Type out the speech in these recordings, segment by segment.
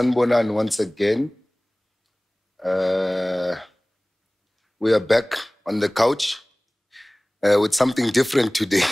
Sanbonan once again. Uh, we are back on the couch uh, with something different today.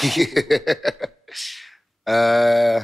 uh,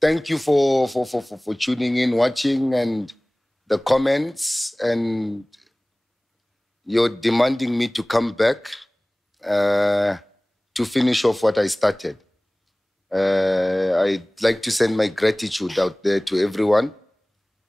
thank you for, for, for, for, tuning in, watching, and the comments, and you're demanding me to come back uh, to finish off what I started. Uh, I'd like to send my gratitude out there to everyone.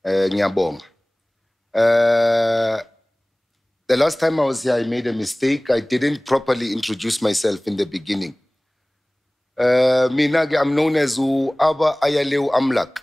Uh, ngiyabonga. Uh, the last time I was here, I made a mistake. I didn't properly introduce myself in the beginning. Uh, mina ke, I'm known as u Aba Ayaleu Amlak,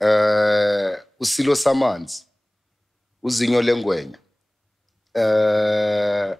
uh, Usilo Samans, Uzinyo Lengwenya. Uh,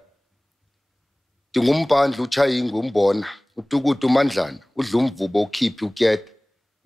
ndingumpandla utshayinga umbona utukutu umandlana udla umvubo ukhiphi ukyete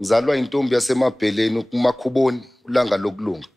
ngizalwa intombi yasemabheleni kumakhuboni ulanga lokulunga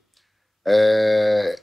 uh,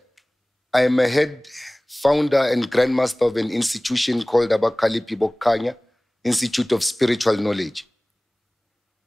I am a head founder and grandmaster of an institution called Abakalipi Bokanya Institute of Spiritual Knowledge.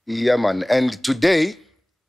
Yeah, man. And today,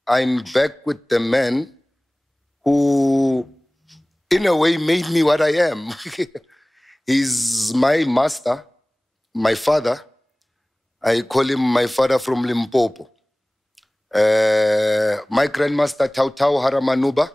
I'm back with the man who, in a way, made me what I am. He's my master, my father. I call him my father from Limpopo. Uh, my grandmaster, Tau Tau Haramanuba.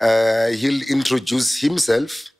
Uh, he'll introduce himself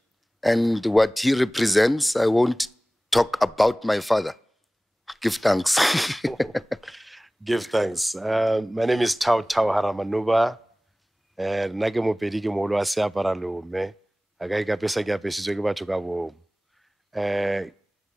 and what he represents. I won't talk about my father. Give thanks. Give thanks. Uh, my name is Tau Tau Haramanuba. Eh, nna ke mopedi ke moholo wa seapara lome a ka ikapesa ke apesitswe ke batho ka bomo um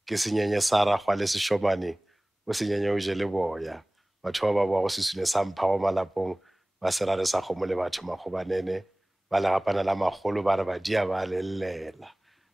ke senyenye sa ragwa le sešomane o senyenye o je le boya batho ba ba boa go sesune sa mpha go malapong ba serare sa kgomo le batho magobanene ba legapana la magolo ba re badia ba lelela.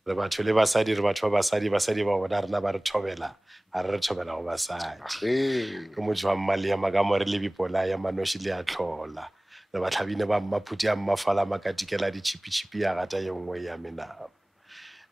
Re batho le basadi re batho ba basadi basadi ba bona rena ba re thobela a re re thobela go basadi. Ke motho wa mmaleema ka more le bipola ya manoši le a tlhola. Re batlhabine ba mmaphuti a mmafala makatikela ditšhipitšhipi ya gata ye nngwe ya menamo.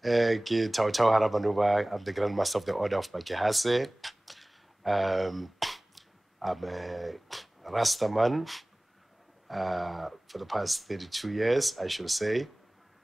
Um ke thaothao harabanova i'm the grand master of the order of bakehase um, i'm a rastaman uh, for the past 32 years i should say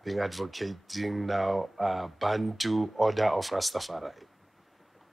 being advocating now uh, bantu order of rastafari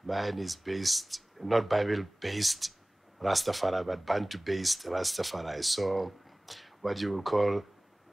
mine is based not bible based rastafari but bantu based rastafari so what you will call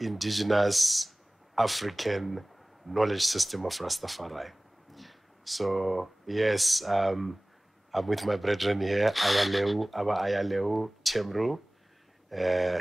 indigenous African knowledge system of Rastafari. So yes, um, I'm with my brethren here, Ayalew, Aba Ayalew Temru. Uh,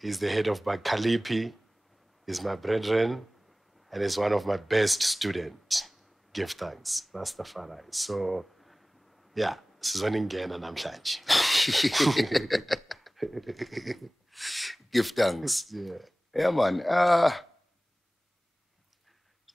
he's the head of Bakalipi, he's my brethren, and he's one of my best students. Give thanks, Rastafari. So yeah, sizoningena namhlanje. Give thanks. Yeah. Yeah, man. Uh,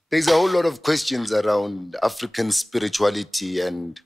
there's a whole lot of questions around African spirituality, and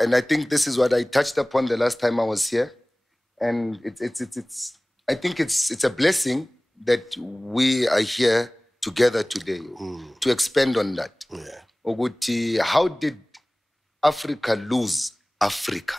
and I think this is what I touched upon the last time I was here, and it's it's it's, it's I think it's it's a blessing that we are here together today to expand on that. Yeah. Oguti, how did Africa lose Africa?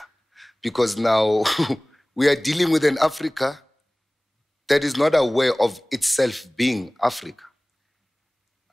Because now we are dealing with an Africa that is not aware of itself being Africa.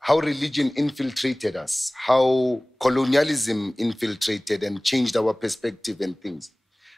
How religion infiltrated us, how colonialism infiltrated and changed our perspective and things.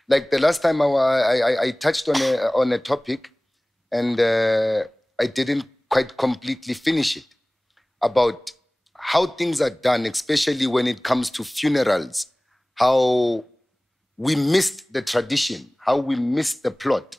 Like the last time I, I, I- touched on a, on a topic and uh, I didn't quite completely finish it about how things are done, especially when it comes to funerals, how we missed the tradition, how we missed the plot.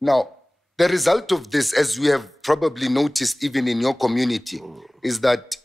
Now, the result of this, as we have probably noticed even in your community, mm. is that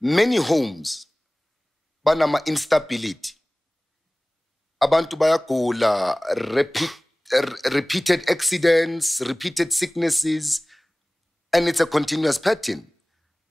many homes banama instability. Abantu bayagula, repeat, repeated accidents, repeated sicknesses, and it's a continuous pattern.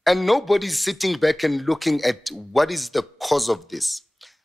And nobody's sitting back and looking at what is the cause of this.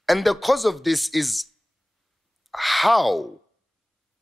And the cause of this is how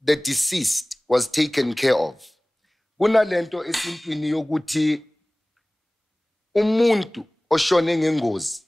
the deceased was taken care of. Kunalento esintwini yokuthi umuntu oshone ngengozi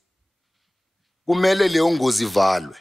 kumele leyo ngozi ivalwe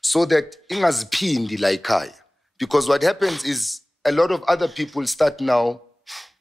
so that ingaziphindi la ekhaya Because what happens is a lot of other people start now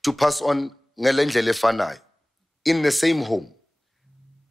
to pass on ngelendlela efanayo in the same home.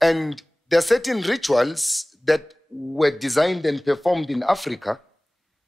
And there are certain rituals that were designed and performed in Africa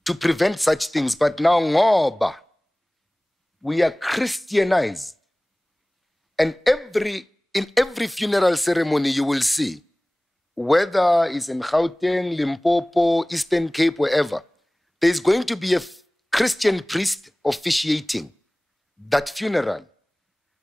to prevent such things. But now, ngoba, we are Christianized. And every, in every funeral ceremony, you will see, whether it's in Gauteng, Limpopo, Eastern Cape, wherever, there is going to be a Christian priest officiating that funeral.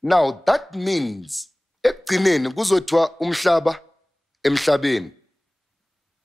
Now, that means, ekugcineni kuzothiwa umhlaba emhlabeni,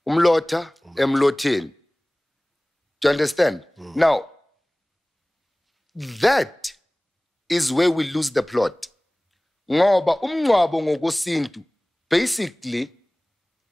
umlotha emlotheni. Do you understand? Now, that is where we lose the plot. Ngoba umngcwabo ngokusintu basically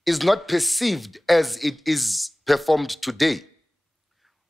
is not perceived as it is performed today.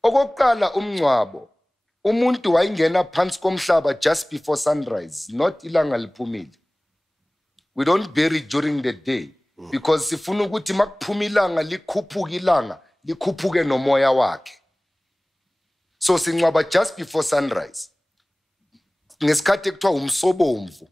Okokuqala umngcwabo umuntu wayengena phansi komhlaba just before sunrise, not ilanga liphumile. We don't bury during the day because sifuna ukuthi makuphuma ilanga likhuphuka ilanga likhuphuke nomoya wakhe. So singcwaba just before sunrise. Ngesikhathi ekuthiwa umsobomvu.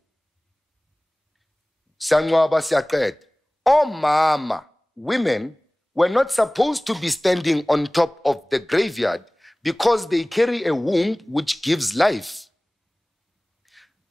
Siyangcwaba siyaqeda. Omama, women were not supposed to be standing on top of the graveyard because they carry a womb which gives life.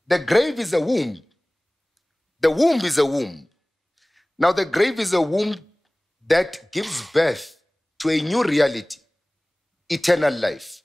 The grave is a womb. The womb is a womb. Now, the grave is a womb that gives birth to a new reality, eternal life.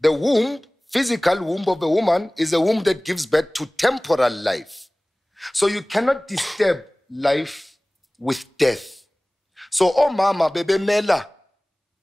The womb, physical womb of a woman, is a womb that gives birth to temporal life. So you cannot disturb life with death. So oh mama, omama bebemela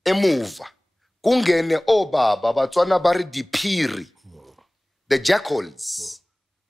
emuva kungene obaba batswana bari diphiri the jackals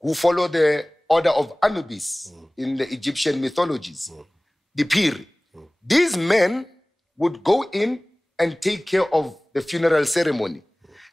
who follow the order of Anubis in the Egyptian mythologies. Diphiri. These men would go in and take care of the funeral ceremony.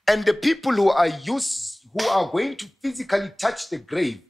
And the people who are used, who are going to physically touch the grave,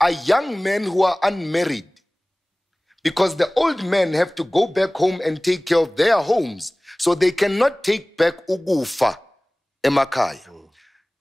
are young men who are unmarried. Because the old men have to go back home and take care of their homes. So they cannot take back ugufa emakaya. Mm.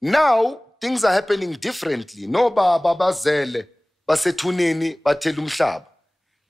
Now things are happening differently. No baba bazele basethuneni bathela umhlaba.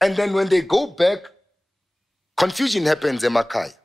And then when they go back, confusion happens emakaya.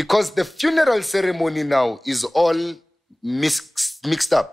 Because the funeral ceremony now is all mixed, mixed up.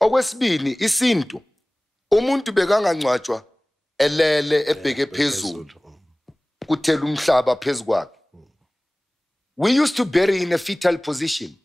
Okwesibini isintu umuntu bekangangcwatshwa elele ebheke eh, phezulu oh. kuthela umhlaba phezukwakhe. We used to bury in a fetal position.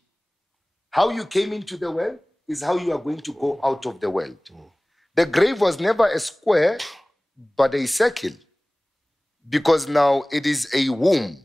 How you came into the world is how you are going to go out of the world. Oh. The grave was never a square, but a circle, because now it is a womb.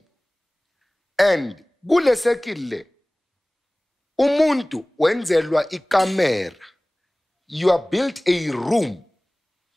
And kule circle le, umuntu wenzelwa ikamera. You are built a room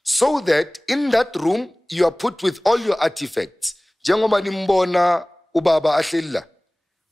so that in that room you are put with all your artifacts. Njengoba nimbona ubaba ahleli la.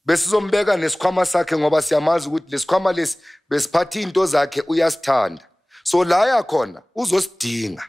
besizombeka nesikhwama sakhe ngoba siyamazi ukuthi lesikhwama lesi besiphatha into zakhe uyasithanda so la yakhona uzosidinga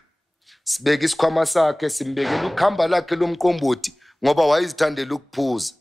sibeke isikhwama sakhe simbekele ukuhamba lakhe lomqombothi ngoba wayezithandela ukuphuza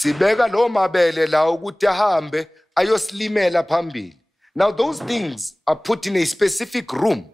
sibeka lo mabele la ukuthi ahambe ayosilimela phambili. Now those things are put in a specific room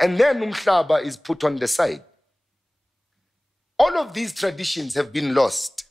and then umhlaba is put on the side. All of these traditions have been lost.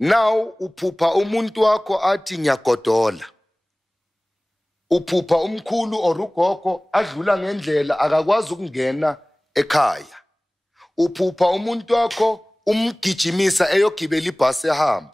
Now uphupha umuntu wakho athi ngiyagodola. Uphupha umkhulu or ugogo adlula ngendlela akakwazi ukungena ekhaya. Uphupha umuntu wakho umgijimisa eyogibela ibhasi ehamba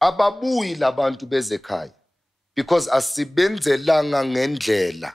ababuyi labantu bezekhaya because asibenzelanga ngendlela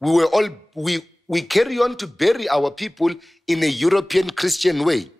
we were all we we carry on to bury our people in a European Christian way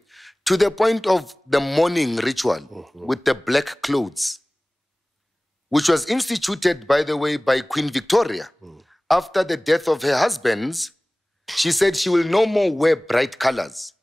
to the point of the mourning ritual mm-hmm. with the black clothes, which was instituted, by the way, by Queen Victoria. Mm. After the death of her husbands, she said she will no more wear bright colors.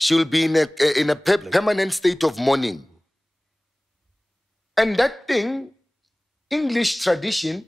She will be in a, in a pe- permanent state of mourning. And that thing, English tradition,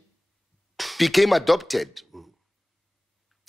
became adopted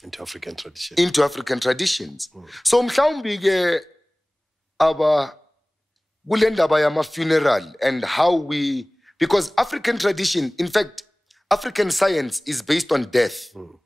into African tradition. into African traditions. Mm. So mhlawumbi ke aba kule ndaba yama funeral and how we Because African tradition, in fact, African science is based on death. Mm.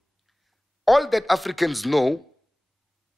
All that Africans know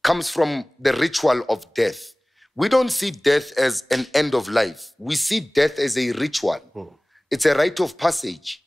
comes from the ritual of death. We don't see death as an end of life. We see death as a ritual. Hmm. It's a rite of passage.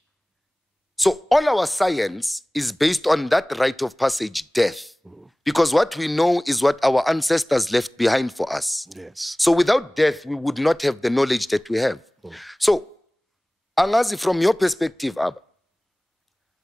So all our science is based on that rite of passage, death. Hmm. Because what we know is what our ancestors left behind for us. Yes. So without death, we would not have the knowledge that we have. Hmm. So, Angazi, from your perspective, Abba,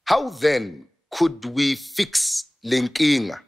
how then could we fix Lenkinga?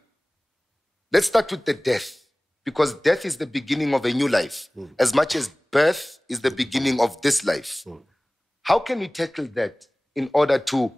Let's start with the death, because death is the beginning of a new life, as much as birth is the beginning of this life. How can we tackle that in order to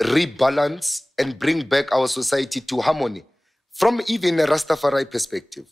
rebalance and bring back our society to harmony from even a Rastafari perspective?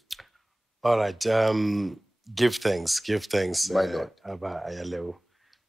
All right. Um, give thanks. Give thanks, My uh, Lord. Abba Ayalew,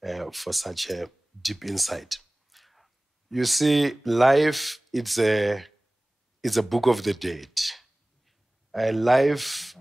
uh, for such a deep insight. You see, life it's a it's a book of the dead. Uh, life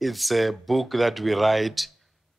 it's a book that we write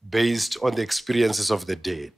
based on the experiences of the dead.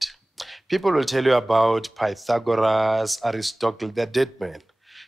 People will tell you about Pythagoras, Aristotle, they're dead men.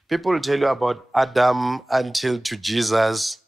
People will tell you about Adam until to Jesus,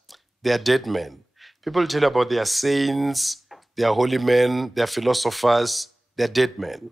they are dead men. People will tell you about their saints, their holy men, their philosophers, they're dead men.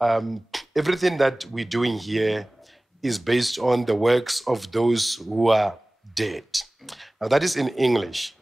Um, everything that we're doing here is based on the works of those who are dead. Now, that is in English.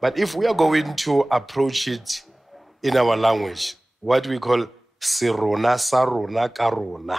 But if we are going to approach it in our language, what we call serona sa rona ka rona.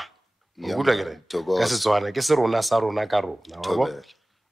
Yeah, O utlwa ke re? Thokoza. Ka Setswana, ke serona sa rona ka rona, wa bo? Thobela.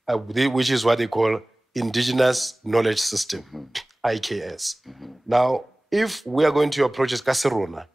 Uh, they- which is what they call indigenous knowledge system mm-hmm. IKS. Mm-hmm. Now, if we are going to approach it ka serona,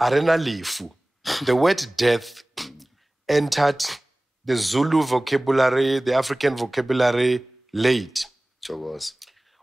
arena lefu, the word death mm. entered the Zulu vocabulary, the African vocabulary late. Chogos.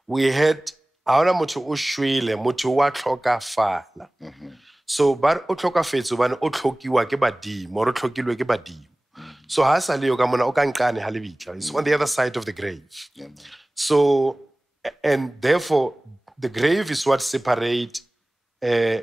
We had a hona motho o shwele motho wa tlhokafala. Mm-hmm. So ba o tlhokafetse obane o tlhokiwa ke badimo o tlhokilwe ke badimo. Mm-hmm. So ha sa leyo ka mona o ka nqane ha lebitla. It's on the other side of the grave. Yeah, so, and therefore, the grave is what separate uh,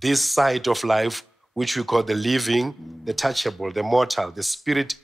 this side of life, which we call the living, mm. the touchable, the mortal, the spirit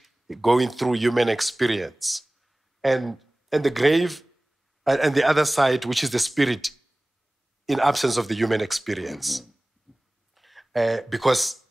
going through human experience, and and the grave, and, and the other side, which is the spirit, in absence of the human experience, uh, because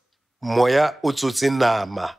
moya o tsotse nama,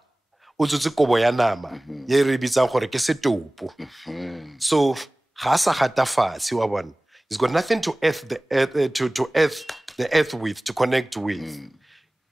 o tsotse kobo ya nama, mm-hmm. ye re bitsang gore ke setopo. Mm-hmm. So ga a sa gata fatshe wa bona. He's got nothing to earth the earth uh, to to earth the earth with to connect with. Mm.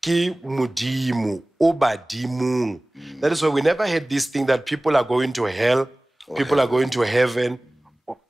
Ke modimo o badimong. That is why we never had this thing that people are going to hell, oh, people are going to heaven.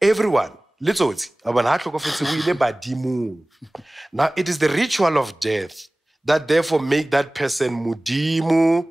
Everyone. Letsotsi, wa bona ha tlhokofetse o ile badimong. Now it is the ritual of death that therefore make that person mudimu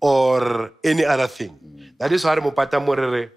or any other thing. Mm. That is why re mo pata mo re re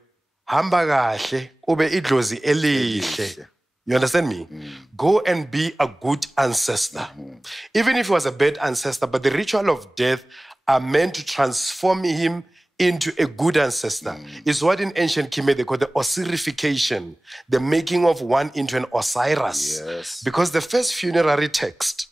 hamba kahle ube idlozi elihle. You understand me? Mm. Go and be a good ancestor. Mm-hmm. Even if he was a bad ancestor, but the ritual of death are meant to transform him into a good ancestor. Mm. It's what in ancient Kemet they call the Osirification, the making of one into an Osiris. Yes. Because the first funerary text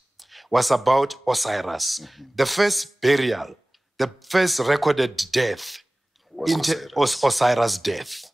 was about Osiris. Mm-hmm. The first burial, the first recorded death, Was into Osiris. Os- Osiris' death,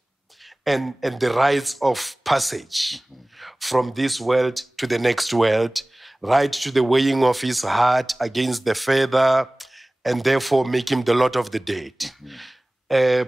and, and the rites of passage from this world to the next world, right to the weighing of his heart against the feather, and therefore make him the Lord of the dead. Eh,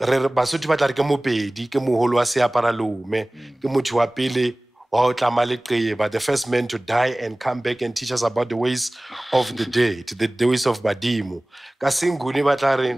re basotho ba tla re ke mopedi ke moholo wa seapara lome ke motho wa pele wa ho tlama leqeba the first man to die and come back and teach us about the ways of the dead the, the ways of badimo ka senguni ba tla re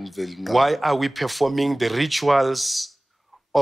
why are we performing the rituals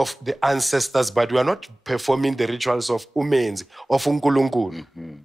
of the ancestors but we are not performing the rituals of umenzi of unkulunkulu mm-hmm.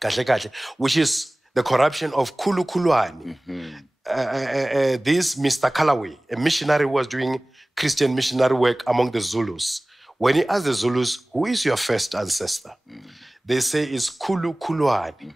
kahle which is the corruption of kulukulwane mm-hmm. uh, uh, uh, uh, this Mr. Callaway, a missionary who was doing Christian missionary work among the Zulus, when he asked the Zulus, Who is your first ancestor? Mm-hmm. They say it's Kulu Kulwani.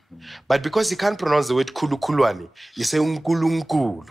But because he can't pronounce the word Kulu Kulwani, he say Nkulunkulu.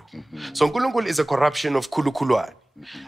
So Nkulunkulu is a corruption of Kulu Kulwani.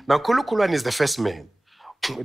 Now, Kulu Kulwani is the first man.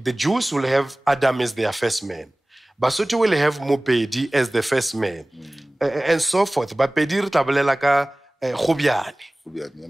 The Jews will have Adam as their first man. basotho will have mopedi as the first man. Hmm. A- and so forth. Bapedi re tla ka eh, Kgobyane,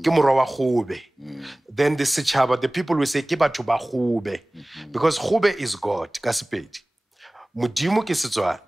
ke morwa wa kgobe. Hmm. Then the setšhaba the people will say ke batho ba kgobe. Hmm. Because kgobe is god ka sepedi. Modimo ke setswana.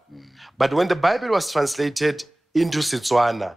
But when the bible was translated into setswana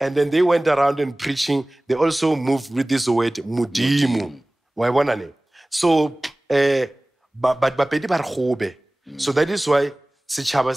and then they went around and preaching they also moved with this word mudimu. bona so but bapedi ba re kgobe mm. so that is why setšhaba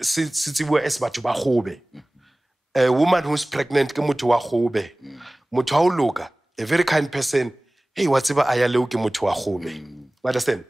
se se tsebiwa as batho ba kgobe a woman who's pregnant ke motho wa kgobe mm. motho wa ho loka a very kind person. Hey wa tseba a ya leo ke motho wa kgobe you mm. understand?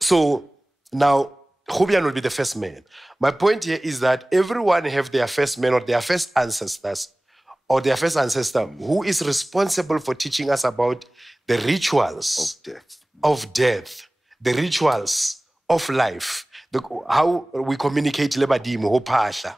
So now Khubian will be the first man. My point here is that everyone have their first man or their first ancestors or their first ancestor who is responsible for teaching us about the rituals Of death. of death, the rituals of life, the, how we communicate le badimo, ho phahla.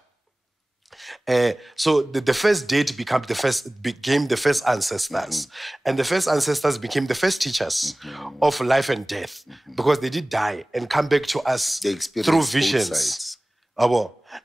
Uh, so the, the first date became the first became the first ancestors, and the first ancestors became the first teachers of life and death because they did die and come back to us through visions.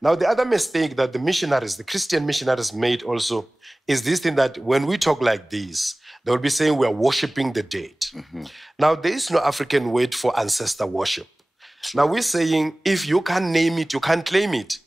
Now, the other mistake that the missionaries, the Christian missionaries made also is this thing that when we talk like this, they will be saying we are worshiping the dead. Mm-hmm. Now, there is no African word for ancestor worship. Now, we're saying if you can't name it, you can't claim it.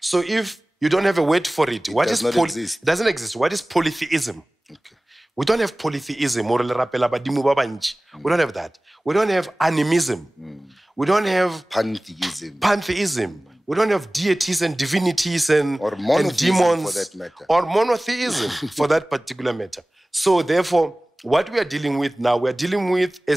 So, if you don't have a word for it, what does is. It doesn't exist. What is polytheism? Okay. We don't have polytheism or le rapela badimo ba bantši. Mm. We don't have that. We don't have animism. Mm. We don't have Pantheism. pantheism. We don't have deities and divinities and, Or and demons for that matter. or monotheism for that particular matter. So therefore, what we are dealing with now, we are dealing with a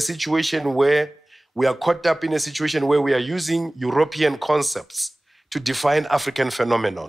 situation where we are caught up in a situation where we are using European concepts to define African phenomena.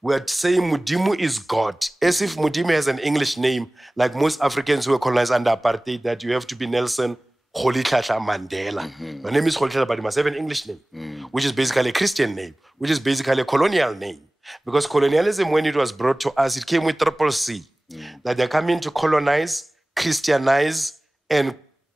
We are saying Mudimu is God, as if Mudimu has an English name, like most Africans who were colonized under apartheid, that you have to be Nelson Rolihlahla Mandela. Mm-hmm. My name is Rolihlahla, but you must have an English name, mm. which is basically a Christian name, which is basically a colonial name. Because colonialism, when it was brought to us, it came with triple C, Mm. that they're coming to colonize, Christianize, and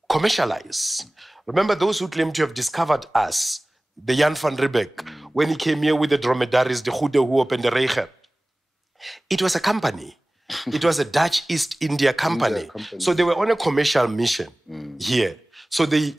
commercialize. Remember those who claim to have discovered us, the Jan van Riebeeck, mm. when he came here with the dromedaries, the Goede who opened the Reiger. It was a company. It was a Dutch East India company. company. So they were on a commercial mission mm. here. So they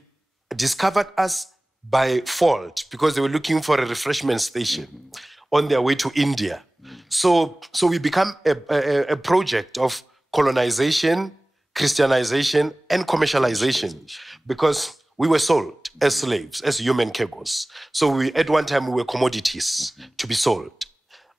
discovered us by fault because they were looking for a refreshment station mm-hmm. on their way to India. So, so we become a, a, a project of colonization, Christianization, and commercialization because we were sold as slaves, as human cargoes. So we, at one time, we were commodities to be sold.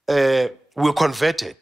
Uh, we were converted.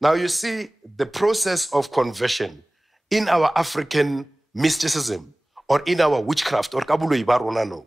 Now you see the process of conversion in our African mysticism or in our witchcraft or kabuloi ba rona no,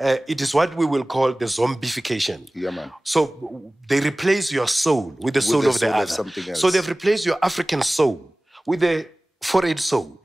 uh, it is what we will call the zombification. Yeah, man. So they replace your soul with the soul the of the soul of other. something So they've replaced your African soul with the foreign soul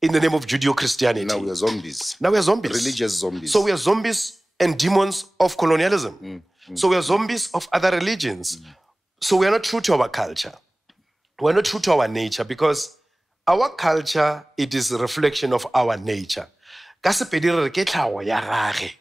in the name of Judeo-Christianity. Now we are zombies. Now we are zombies. Religious zombies. So we are zombies and demons of colonialism. Mm, mm. So we are zombies of other religions. Mm. So we are not true to our culture. We are not true to our nature because our culture, it is a reflection of our nature. Ka Sepedi re re ke tlhago ya gage.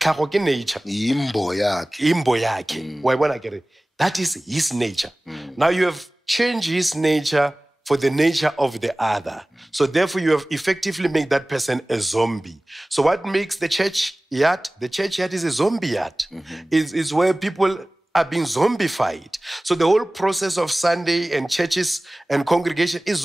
Tlhago ke nature. Yakhe. imbo yakhe mm. wa e bona ke re that is his nature. Mm. Now you have changed his nature for the nature of the other. So therefore you have effectively made that person a zombie. So what makes the church yard the church yard is a zombie yard. Mm-hmm. Is is where people are being zombified. So the whole process of sunday and churches and congregation is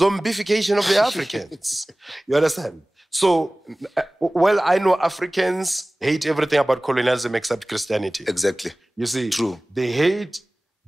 zombification of the africans. You understand so uh, well i know africans hate everything about colonialism except christianity Exactly. you see, True. They hate.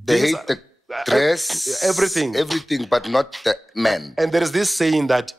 They hate the uh, uh, dress, everything. everything, but not the man. And there is this saying that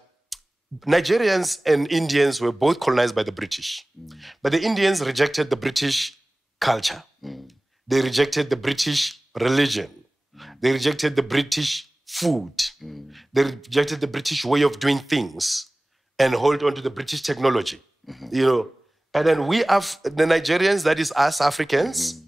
Nigerians and Indians were both colonized by the British, mm. but the Indians rejected the British culture. Mm. They rejected the British religion. Mm. They rejected the British food. They rejected the British way of doing things and hold on to the British technology. You know, and then we have the Nigerians, that is us Africans,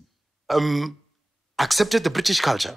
um, accepted the British culture,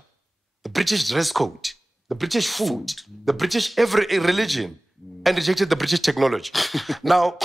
the British dress code, the British food, the British every religion, and rejected the British technology. now,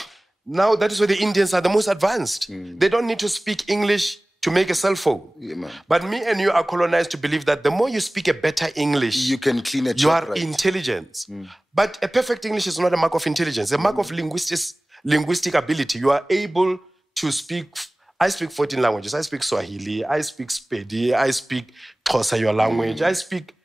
Now that is where the Indians are the most advanced. They don't need to speak English to make a cell phone. Yeah. But me and you are colonized to believe that the more you speak a better English, You can clean a you are right. intelligent. Mm. But a perfect English is not a mark of intelligence. A mark of mm. linguistic linguistic ability. You are able to speak. I speak 14 languages. I speak Swahili. I speak Spedi. I speak Xhosa, your language. Mm. I speak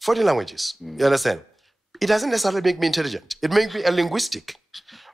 14 languages. You understand? It doesn't necessarily make me intelligent. It makes me a linguistic.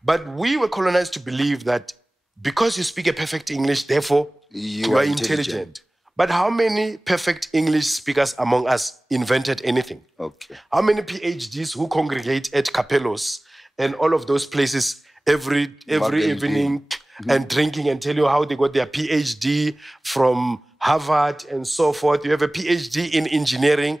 But we were colonized to believe that because you speak a perfect English, therefore You you, are are intelligent. intelligent. But how many perfect English speakers among us invented anything? Okay. How many PhDs who congregate at Capellos and all of those places every every Mark and evening mm-hmm. and drinking and tell you how they got their PhD from Harvard and so forth. You have a PhD in engineering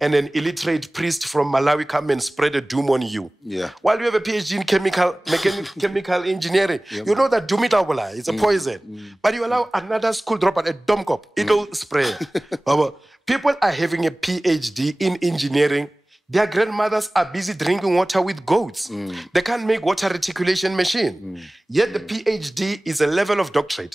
and an illiterate priest from Malawi come and spread a doom on you. Yeah. While you have a PhD in chemical chemical engineering, you know that doom itawula, it's a mm, poison. Mm. But you allow another school dropout, a dumb cop, it'll mm. spray. Baba, People are having a PhD in engineering. Their grandmothers are busy drinking water with goats. Mm. They can't make water reticulation machine. Mm. Yet the PhD is a level of doctorate,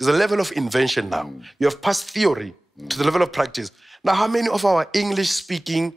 is a level of invention now. Mm. You have passed theory to the level of practice. Now, how many of our English-speaking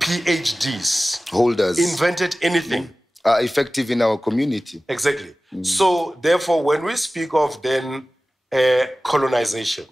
PhDs Holders invented anything? are effective in our community. Exactly. So, therefore, when we speak of then uh, colonization,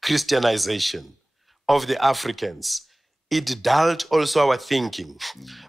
Christianization of the Africans, it dulled also our thinking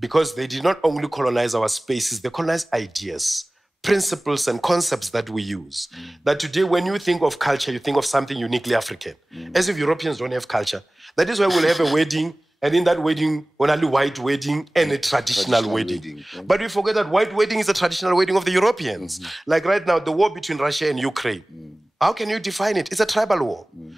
because they did not only colonize our spaces, they colonized ideas, principles, and concepts that we use. That today, when you think of culture, you think of something uniquely African, as if Europeans don't have culture. That is why we'll have a wedding. And in that wedding, only white wedding and a traditional, Traditional wedding. wedding, yeah. But we forget that white wedding is a traditional wedding of the Europeans. Mm-hmm. Like right now, the war between Russia and Ukraine. Mm. How can you define it? It's a tribal war. Mm.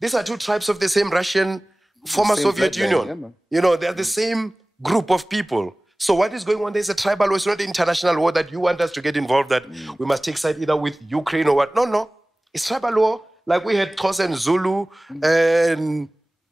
These are two tribes of the same Russian, former Soviet Union. yeah, you know, they're the same group of people. So what is going on? There's a tribal war. It's not an international war that you want us to get involved. That we must take side either with Ukraine or what? No, no. It's tribal war. Like we had Xhosa and Zulu and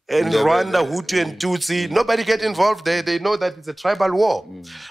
and Yeah, Rwanda, Hutu and Tutsi. Nobody get involved there. They know that it's a tribal war.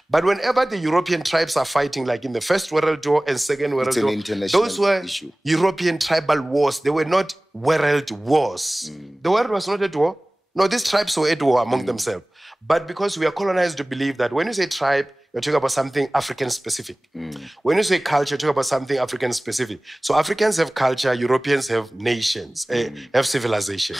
But whenever the European tribes are fighting, like in the First World War and Second World War, those were issue. European tribal wars. They were not world wars. The world was not at war. No, these tribes were at war among mm. themselves. But because we are colonized to believe that when you say tribe, you're talking about something African specific. Mm. When you say culture, you're talking about something African specific. So Africans have culture, Europeans have nations, eh, mm. have civilization.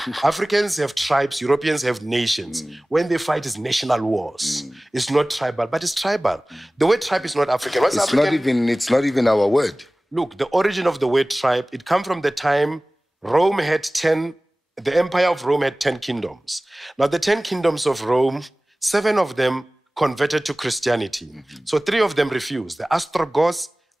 Africans have tribes, Europeans have nations. When they fight, it's national wars. It's not tribal, but it's tribal. The word tribe is not African. What's It's African? not even it's not even our word. Look, the origin of the word tribe, it come from the time Rome had 10, the empire of Rome had 10 kingdoms. Now, the 10 kingdoms of Rome, seven of them converted to Christianity. Mm-hmm. So three of them refused, the Ostrogoths,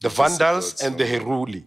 the Vandals, and the mm-hmm. Heruli.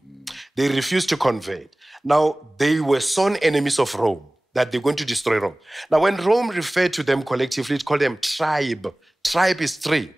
They refused to convert. Now, they were sworn enemies of Rome, that they're going to destroy Rome. Now, when Rome referred to them collectively, it called them tribe. Tribe is three.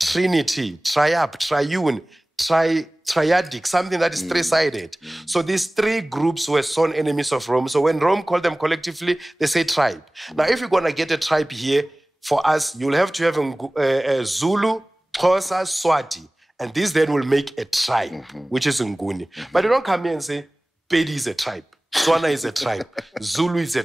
Trinity, triup, triune, tri, triadic, something that is mm. three-sided. Mm. So these three groups were sworn enemies of Rome. So when Rome called them collectively, they say tribe. Mm. Now, if you're gonna get a tribe here for us, you'll have to have a, uh, Zulu, Xhosa, Swati, and this then will make a tribe, mm-hmm. which is Nguni. Mm-hmm. But you don't come here and say Pedi is a tribe, Swana is a tribe, Zulu is a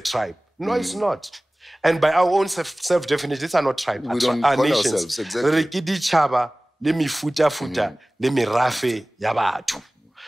tribe. No, it's not. And by our own self, self-definition, these are not tribes, We don't are call nations. ourselves, exactly. Re ke ditšhaba le mefutafuta le merafe ya batho.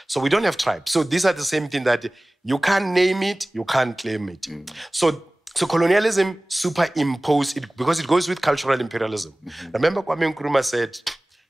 So we don't have tribes. So these are the same thing that you can't name it, you can't claim it. Mm. So so colonialism superimposed it because it goes with cultural imperialism. Mm-hmm. Remember Kwame Nkrumah said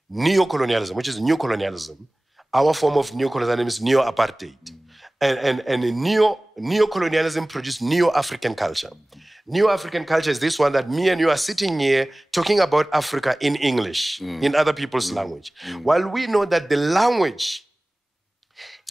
neo-colonialism, which is new colonialism. Our form of neo-colonialism is neo-apartheid. Mm. And, and, and neo, neo-colonialism produced neo-African culture. Neo-African culture is this one that me and you are sitting here talking about Africa in English, mm. in other people's mm. language. Mm. While we know that the language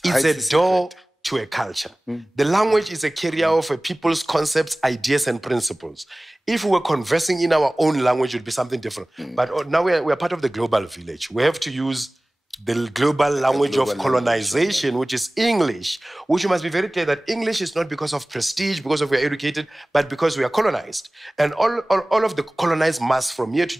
is a door to a culture. The language is a carrier of a people's concepts, ideas, and principles. If we were conversing in our own language, it would be something different. But uh, now we are, we are part of the global village. We have to use the global language global of language, colonization, which is English, which you must be very clear that English is not because of prestige, because of we are educated, but because we are colonized. And all, all, all of the colonized mass from here to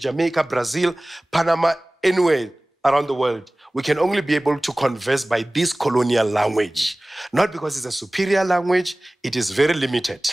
Jamaica, Brazil, Panama, anywhere around the world, we can only be able to converse by this colonial language. Not because it's a superior language, it is very limited.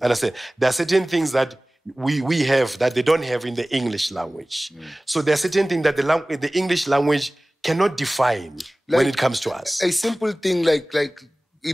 Understand? There are certain things that we, we have that they don't have in the English language. Mm. So there are certain things that the, the English language cannot define when it comes to us. a simple thing like like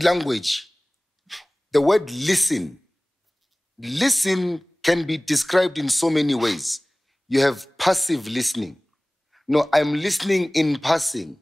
language the word listen listen can be described in so many ways. You have passive listening. No i'm listening in passing.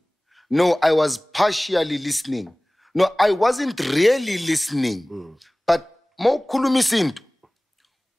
No i was partially listening. No i wasn't really listening. Hmm. But mawukhuluma isintu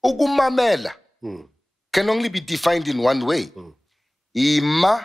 ukumamela hmm. can only be defined in one way. Hmm. Ima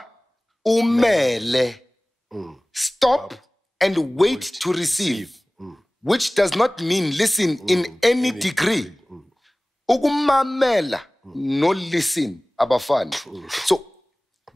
umele. Mm. Stop and wait to receive, mm. which does not mean listen in mm. any degree. Ukumamela, no listen, abafana. So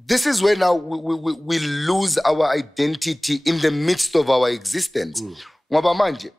this is where now we, we, we- lose our identity in the midst of our existence. Ngoba manje,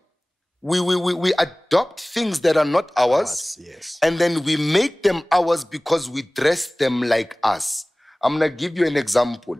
we, we, we, we adopt things that are not ours Yes. and then we make them ours because we dress them like us. I'm gonna give you an example.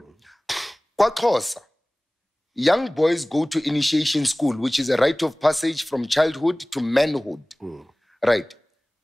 KwaXhosa, young boys go to initiation school, which is a rite of passage from childhood to manhood. Right.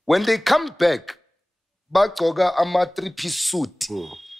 When they come back, bagcoka ama three-piece suit,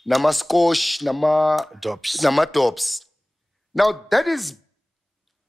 nama skosh, nama Dops. nama tops. Now that is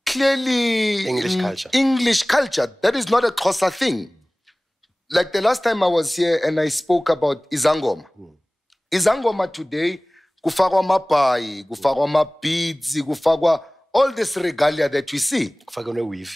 clearly English mm, culture. English culture. That is not a Xhosa thing. Like the last time I was here and I spoke about Izangoma. Izangoma today, kufakwa amabhayi, kufakwa ama-beads, kufakwa all this regalia that we see. Kufake ne-weave.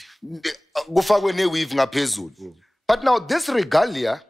kufakwe ne-weave ngaphezulu. Mm. But now this regalia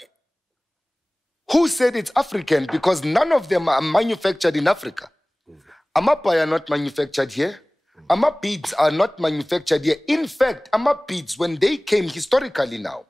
who said it's african? Because none of them are manufactured in africa. Mm. Amabhayi are not manufactured here. Mm. Ama-beads are not manufactured here. In fact ama-beads when they came historically now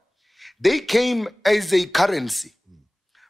they came as a currency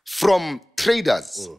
from traders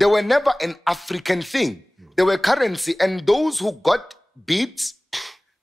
they were never an african thing they were currency and those who got beads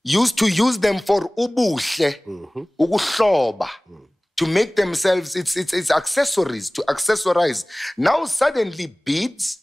used to use them for ubuhle, mm-hmm. ukuhloba, mm. to make themselves, it's, it's, it's accessories, to accessorize. Now suddenly beads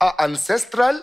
are ancestral,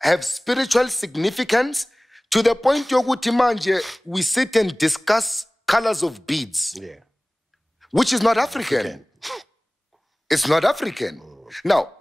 have spiritual significance, to the point yokuthi manje we sit and discuss colors of beads, Yeah. which is not African. It's not African. Mm. Now,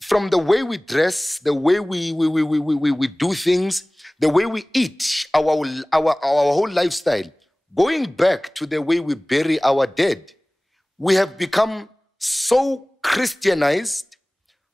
from the way we dress, the way we, we, we, we, we, we, do things, the way we eat, our, our, our whole lifestyle, going back to the way we bury our dead, we have become so Christianized,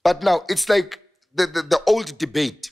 but now it's like the, the, the old debate.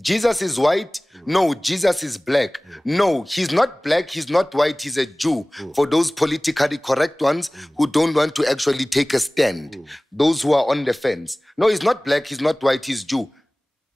Jesus is white. No, Jesus is black. No, he's not black. He's not white. He's a Jew. For those politically correct ones who don't want to actually take a stand, those who are on the fence. No, he's not black. He's not white. He's Jew.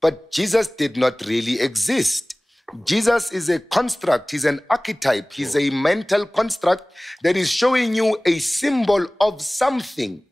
But Jesus did not really exist. Jesus is a construct, he's an archetype, he's a mental construct that is showing you a symbol of something.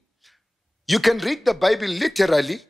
You can read the Bible literally,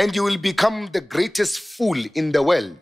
and you will become the greatest fool in the world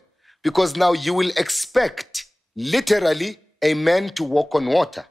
because now you will expect literally a man to walk on water.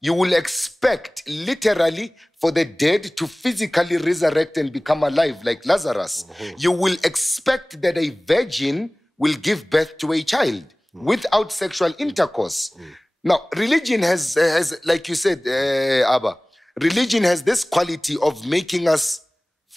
You will expect literally for the dead to physically resurrect and become alive like Lazarus. Uh-huh. You will expect that a virgin will give birth to a child mm. without sexual intercourse. Mm. Mm. Now, religion has, has like you said, uh, Abba, religion has this quality of making us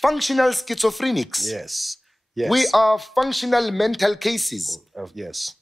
functional schizophrenics. Yes. Yes. We are functional mental cases. Uh, yes.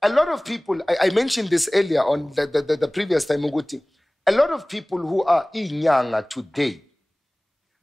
A lot of people, I, I mentioned this earlier on the, the, the, the previous time, Uguti. A lot of people who are inyanga today,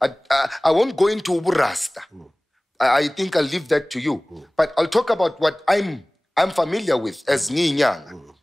I, I, I won't go into Uburasta. Mm. I, I think I'll leave that to you. Mm. But I'll talk about what I'm, I'm familiar with as mm. Nginyanga.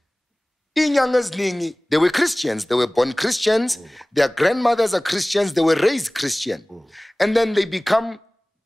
Inyangas eziningi they were Christians. They were born Christians. Their grandmothers are Christians. They were raised Christian. And then they become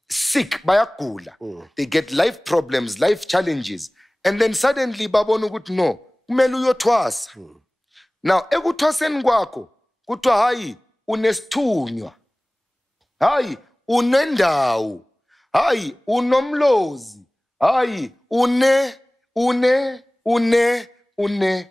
sick bayagula they get life problems life challenges and then suddenly babona ukuthi no kumele uyothwasa now ekuthwaseni kwakho kuthiwa hayi unesithunywa hayi unendawo hayi unomlozi hayi une une une une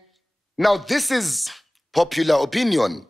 now this is popular opinion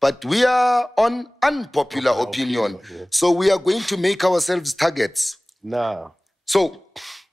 But we are on unpopular opinion. So we are going to make ourselves targets. no So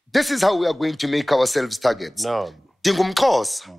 this is how we are going to make ourselves targets. no Ndingumxhosa.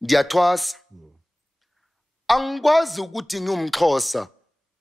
Ndiyathwasa. Angikwazi ukuthi ngiwumxhosa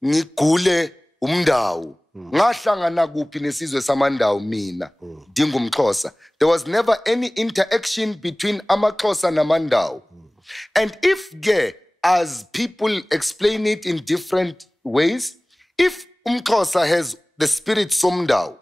ngigule umndawo. Hmm. Ngahlangana kuphi nesizwe samandawo mina. Hmm. Ndingumxhosa. There was never any interaction between amaxhosa namandawo. Hmm. And if ke as people explain it in different ways, if umxhosa has the spirit somndawo,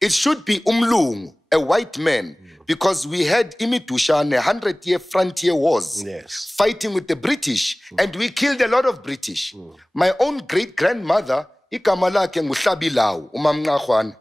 it should be umlungu, a white man, because we had imidushane, 100 year frontier wars, Yes. fighting with the British, and we killed a lot of British. My own great grandmother, igama lakhe nguhlabilawu, umamnqakhwana.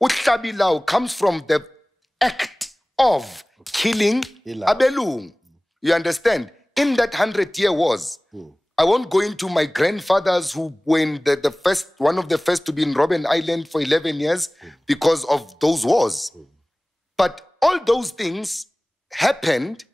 Uhlabilawu comes from the act of killing abelungu. You understand? In that 100 year wars, I won't go into my grandfathers who were in the, the first, one of the first to be in Robben Island for 11 years because of those wars. But all those things happened,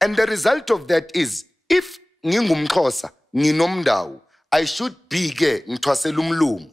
and the result of that is if ngingumxhosa nginomndawo I should be ke ngithwasela umlungu.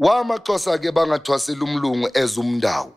Wamaxhosa ke bangathwasela umlungu.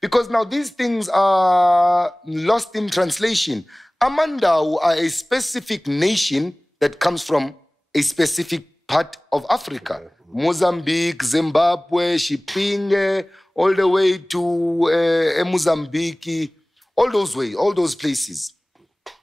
Because now these things are lost in translation. Amandawu are a specific nation that comes from a specific part of Africa. Mozambique, Zimbabwe, Chipinge, all the way to uh, Mozambique, all those way, all those places.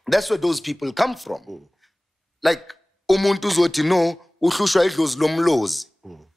That's where those people come from. Like umuntu uzothi no uhlushwa idlozi lomlozi.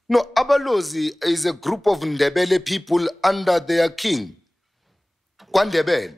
No, abalozi is a group of Ndebele people under their king. KwaNdebele.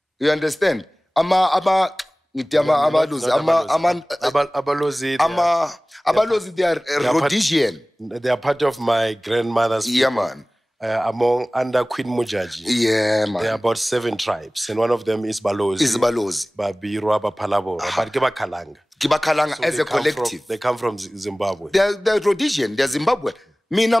You understand? Ama ama ngithi ama abalozi ama ama Aba- abalozi they are- ama abalozi they are Rhodesian. they are part of my grandmother's Yeah man. uh, among under Queen Mujaji. Yeah man. There are about seven tribes, and one of them is Balozi. Is balozi. Babirwa, Bapalabora, but ke Bakalanga. Kibakalanga So as they a come from- collective. they come from Z- Zimbabwe. They're, they're Rhodesian, they're Zimbabwe. Mina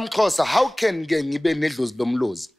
mxhosa, how can ke ngibe nedlozi lomlozi?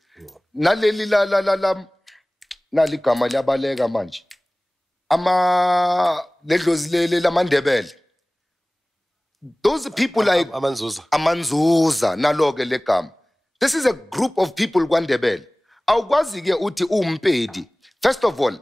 Naleli la la la la naligama liyabaleka manje. Ama ledlozi leli lamandebele. Those people like Amanzuza. amanzuza naloke legama this is a group of people kwandebele awukwazi ke uthi umpedi first of all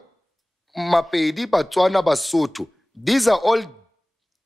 mapedi batswana basotho these are all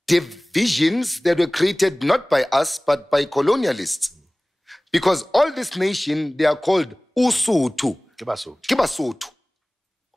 divisions that were created not by us but by colonialists. Because all this nation they are called usuthu. Ke Basotho. ke basotho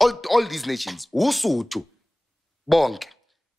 all, all these nations usuthu. Bonke.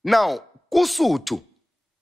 Now kusuthu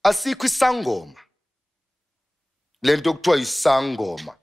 asikho isangoma. Lento kuthiwa isangoma.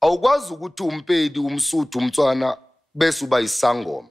Awukwazi ukuthi umpedi umsuthu umtswana bese uba isangoma.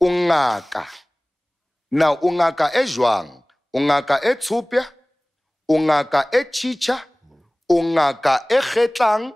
Ungaka. Now ungaka ejwang ungaka ethupya ungaka echicha ungaka egetlang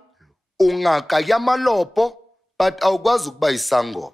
ungaka yamalopo but awukwazi ukuba isangoma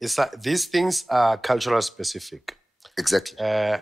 It's a- these things are cultural specific. exactly Uh,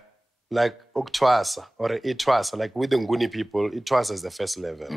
like Uktwasa or Itwasa, like with the Nguni people, Itwasa is the first level.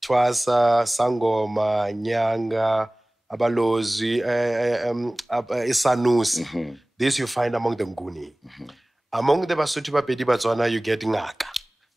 Twasa, Sangoma, Nyanga, Abalozi, uh, um, Ab- uh, Isanusi. This you find among the Nguni. Mm-hmm. Among the Basuti Bapedi Batswana, you get Ngaka.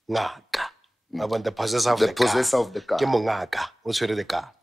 Ngaka. Mm. About the possessor of The the, car. possessor of the car. Ke mongaka, o tshwere the car.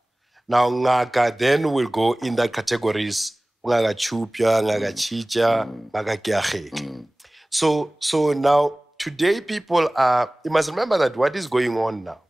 Now Ngaka then will go in the categories Ngaka Chupya, Ngaka mm. Chicha, mm. Ngaka Kiacheki. So so now today people are you must remember that what is going on now.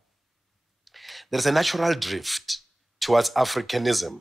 There's a natural drift towards Africanism,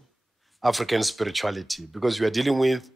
African spirituality, because we are dealing with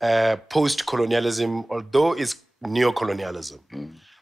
uh, post-colonialism, although it's neo-colonialism.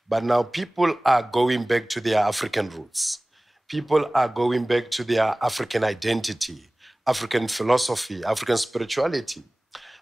But now people are going back to their African roots. People are going back to their African identity, African philosophy, African spirituality.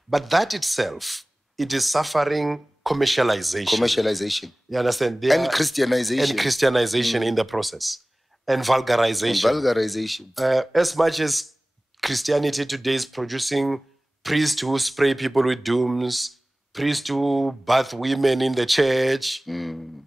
But that itself, it is suffering commercialization. commercialization you understand? They and christianization and Christianization in the process, and vulgarization. vulgarization Uh, as much as Christianity today is producing priests who spray people with dooms, priests who bath women in the church,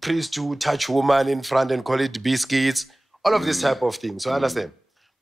priests who touch women in front and call it biscuits, all of this type of thing. So i understand.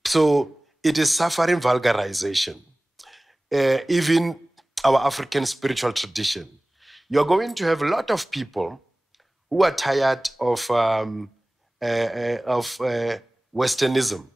So it is suffering vulgarization. Uh, even our African spiritual tradition. You're going to have a lot of people who are tired of, um, uh, uh, of uh, Westernism,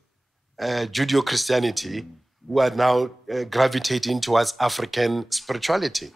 uh, Judeo Christianity, who are now uh, gravitating towards African spirituality.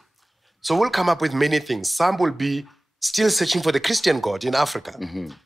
So we'll come up with many things. Some will be still searching for the Christian God in Africa.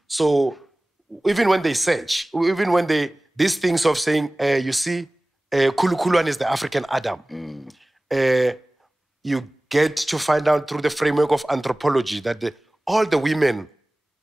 So even when they search, even when they, these things of saying, uh, you see, uh, Kulu Kuluan is the African Adam, uh, you get to find out through the framework of anthropology that the, all the women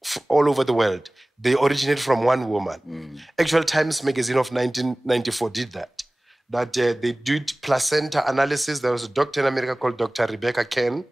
f- all over the world, they originate from one woman. Actual Times magazine of 1994 did that. That uh, they did placenta analysis. There was a doctor in America called Dr. Rebecca Cann.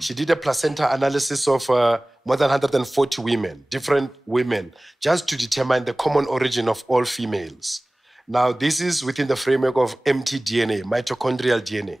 She did a placenta analysis of uh, more than 140 women, different women, just to determine the common origin of all females. Now, this is within the framework of mtDNA, mitochondrial DNA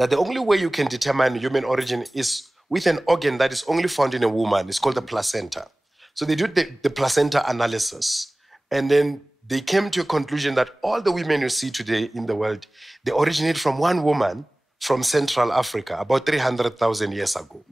that the only way you can determine human origin is with an organ that is only found in a woman. It's called the placenta. So they did the, the placenta analysis. And then they came to a conclusion that all the women you see today in the world, they originate from one woman from Central Africa about 300,000 years ago.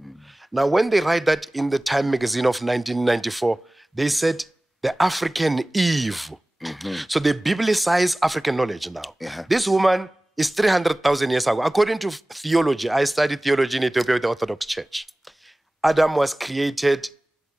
Now, when they write that in the Time magazine of 1994, they said the African Eve. So they biblicize African knowledge now. This woman is 300,000 years ago. According to theology, I studied theology in Ethiopia with the Orthodox Church. Adam was created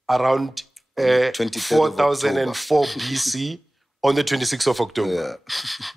around uh, 23rd 4004 BC on the 26th of October.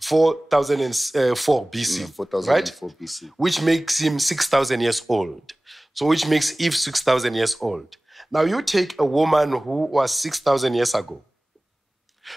4004 BC. Yeah, uh, mm, right? 4004 BC. Which makes him 6,000 years old. So, which makes Eve 6,000 years old. Now, you take a woman who was 6,000 years ago,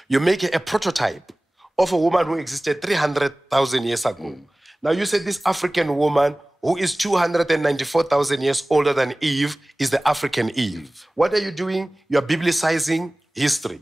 you make a prototype of a woman who existed 300,000 years ago. Mm. Now, you said this African woman who is 294,000 years older than Eve is the African Eve. What are you doing? You are biblicizing history.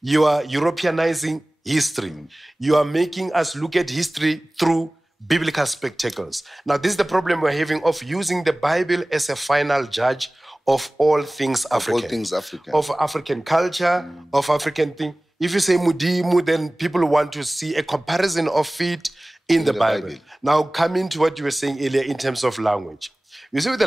You are Europeanizing history. You are making us look at history through biblical spectacles. Now, this is the problem we're having of using the Bible as a final judge of all things African. Of All things African. Of African culture, of African thing. If you say Mudimu, then people want to see a comparison of it in, the, the Bible. Bible. Now, coming to what you were saying earlier in terms of language. You see, with the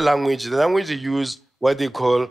language, the language they use what they call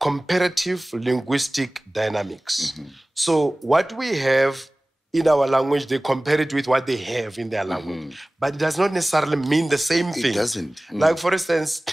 comparative linguistic dynamics. Mm-hmm. So, what we have in our language, they compare it with what they have in their language. But it does not necessarily mean the same thing. Mm-hmm. doesn't. Mm. Like, for instance,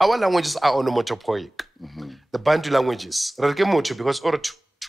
our languages are onomatopoeic. Mm-hmm. The Bantu languages. Because or tu, tu,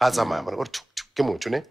a tsamaya, mara, or tu, tu, ke motho, ne?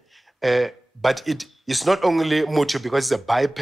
Eh, but it is not only motho because it's a biped,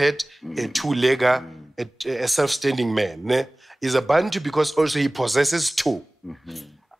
a two-legger, a, a self-standing man. He's a Bantu because also he possesses two.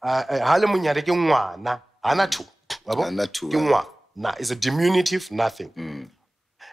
Ah, eh, ha le monyane ke ngwana, two. wa two, Ke ah. ngwana. It's a diminutive, nothing.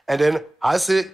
And then ha se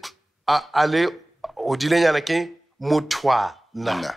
a le hodilenyana ke motwana. Na.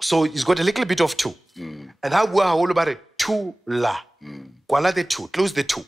So it's got a little bit of two. And how bua haholo ba re two la. Kwala the two, close the two.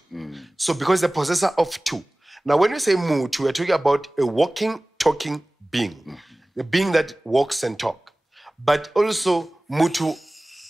So because the possessor of two. Now when we say mutu, we're talking about a walking, talking being. A being that walks and talk. But also mutu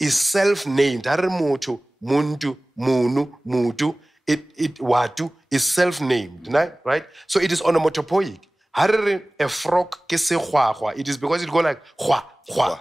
is self-named. Hare mutu, muntu, munu, mutu. It, it watu is self-named, right? So it is onomatopoeic. Hare a frog ke segwagwa, It is because it go like hua, hua.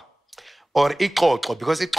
Or ixoxo because it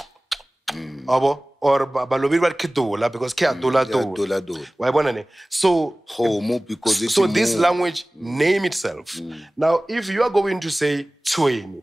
mm. abo or ba- balobi ba re because ke a mm, dola ke a dola. dola dola. Wa e bona ne? So Homo because it's so this language name itself. Mm. Now, if you are going to say tweni,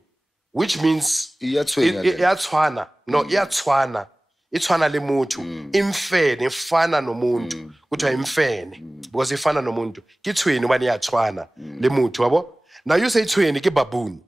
which means E tshwenya it- it- le. ya tshwana. no ya tshwana e tshwana le motho. Imfene ifana nomuntu. Kuthiwa imfene. Because ifana nomuntu. Ke tshweni ubani ya tshwana le muthu wabo now you say tshweni ke baboon.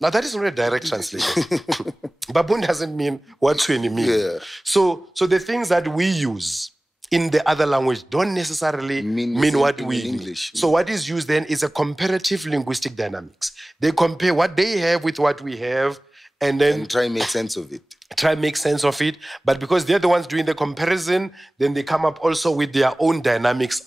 Now that is not a direct translation. Baboon doesn't mean what tshweni means Yeah. so so the things that we use in the other language don't necessarily Mean mean, what we mean. English. So what is used then is a comparative linguistic dynamics. They compare what they have with what we have, and then and try and make sense of it. try and make sense of it. But because they're the ones doing the comparison, then they come up also with their own dynamics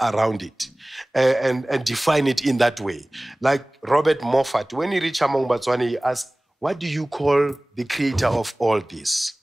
around it uh, and, and define it in that way. Like Robert Moffat, when he reached among Batswana, he asked, What do you call the creator of all this?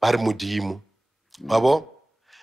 Bar Mudimu. Wabo?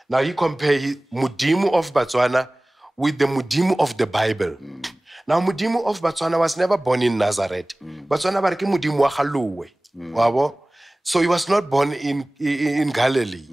Now he compare Mudimu of Botswana with the Mudimu of the Bible. Mm. now Mudimu of Botswana was never born in nazareth. Mm. Batswana ba re ke modimo wa mm. wa bo so he was not born in, in, galilee.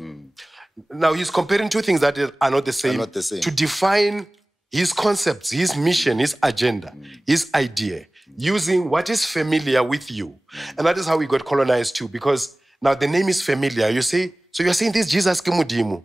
Now he's comparing two things that are not the same, not the same. to define his concepts his mission his agenda his idea using what is familiar with you. And that is how we got colonized too because now the name is familiar. You say so you're saying this jesus ke modimo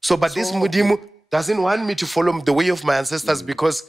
so but this modimo doesn't want me to follow the way of my ancestors because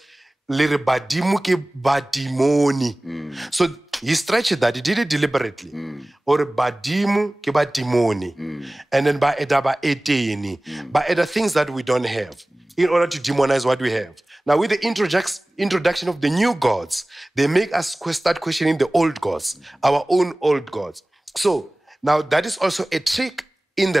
le re badimo ke badimoni. Mm. So he stretched that he did it deliberately. Mm. Or badimo ke badimoni. Mm. And then ba eta ba eteni. Ba eta things that we don't have in order to demonize what we have. Now with the introduction of the new gods they make us start questioning the old gods our own old gods. So now that is also a trick in the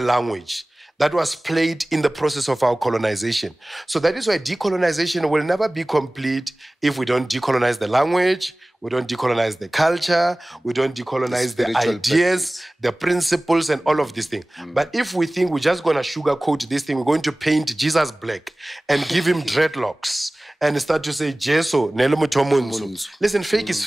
language that was played in the process of our colonization. So that is why decolonization will never be complete if we don't decolonize the language, we don't decolonize the culture, we don't decolonize the, spiritual ideas, the principles, and all of these things. Mm. But if we think we're just going to sugarcoat this thing, we're going to paint Jesus black and give him dreadlocks and start to say, Jesu, nele motho o montsho." Listen, fake is mm.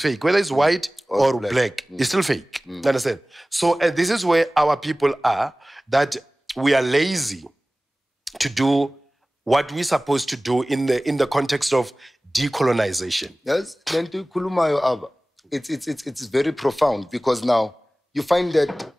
fake. Whether it's white or, black. black, mm. it's still fake. You Understand? So uh, this is where our people are, that we are lazy to do what we're supposed to do in the in the context of decolonization. Yes. It's it's it's it's very profound because now you find that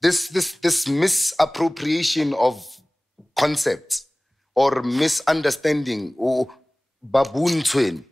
this this this misappropriation of concepts or misunderstanding or baboon twin,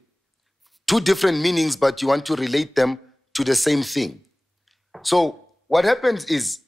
two different meanings, but you want to relate them to the same thing. So what happens is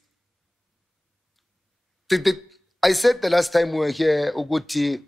the, the, I said the last time we were here, Uguti,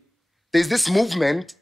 there's this movement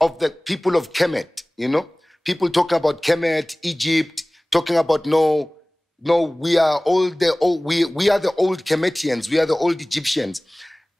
of the people of Kemet, you know? People talking about Kemet, Egypt, talking about no, no, we are all the old, we, we are the old Kemetians, we are the old Egyptians.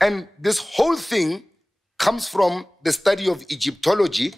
And this whole thing comes from the study of Egyptology,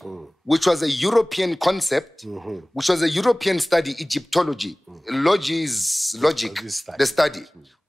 which was a European concept, which was a European study, Egyptology. Logi is logic, Study, the study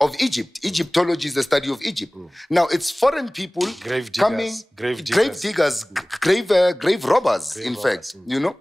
of Egypt. Egyptology is the study of Egypt. Now it's foreign people Grave coming, diggers, grave grave diggers. diggers, g- grave, uh, grave robbers, in robbers, fact, you know.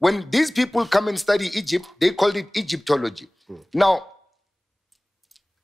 When these people come and study Egypt, they called it Egyptology. Now,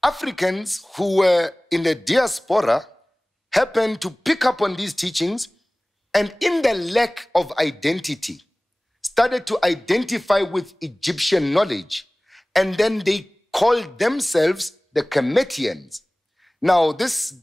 Africans who were in the diaspora happened to pick up on these teachings and, in the lack of identity, started to identify with Egyptian knowledge. And then they called themselves the Kemetians. Now, this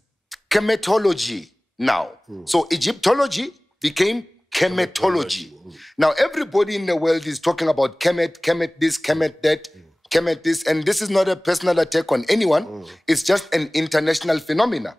Kemetology now. Hmm. So, Egyptology became Kemetology. Now, everybody in the world is talking about Kemet, Kemet this, Kemet that, hmm. Kemet this. And this is not a personal attack on anyone, hmm. it's just an international phenomena.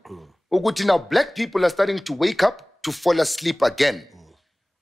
Uguti now, black people are starting to wake up to fall asleep again.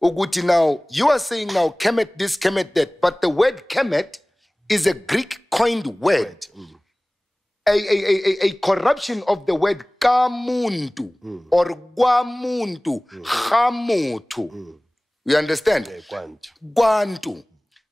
Uguti now, you are saying now Kemet this, Kemet that, but the word Kemet is a Greek coined word, a, a, a, a, a corruption of the word kamuntu or kwamuntu, hamutu. You understand? Kwantu. Kwantu.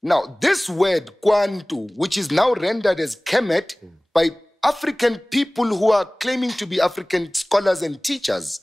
Now, this word guantu which is now rendered as Kemet by African people who are claiming to be African scholars and teachers,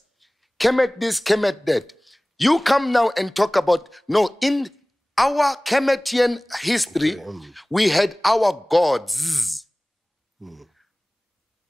Kemet this, Kemet that. You come now and talk about, no, in our Kemetian history, um. we had our gods. Hmm.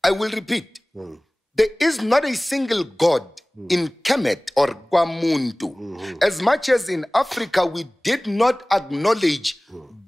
I will repeat. Hmm. There is not a single god hmm. in Kemet or Kwamuntu. As much as in Africa, we did not acknowledge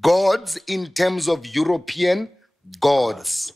gods in terms of European gods.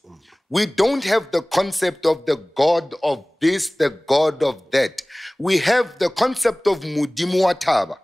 We don't have the concept of the god of this, the god of that. We have the concept of Mudimu Wataba,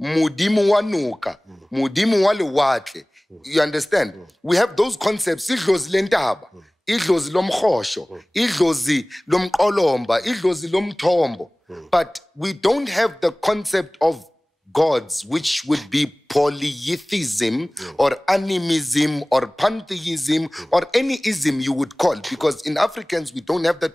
Mudimu Wanuka, Mudimu. You understand? We have those concepts. Lentaba, lomkhosho, idlozi lomqolomba, idlozi lomthombo. But we don't have the concept of gods, which would be polytheism or animism or pantheism or any ism you would call, because in Africans we don't have that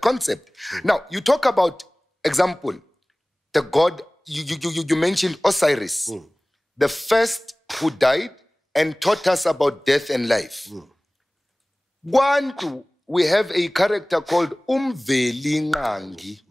concept. Now, you talk about example, the god, you, you, you, you mentioned Osiris, hmm. the first who died and taught us about death and life. Hmm. Kwantu, we have a character called Umvelinqangi.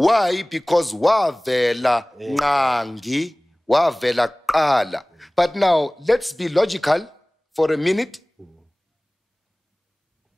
Why? Because wavela eh. nqangi wavela qala but now let's be logical for a minute.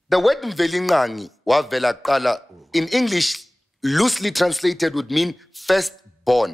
The word mvelinqangi wavela qala in english loosely translated would mean firstborn.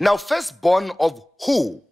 Now firstborn of who?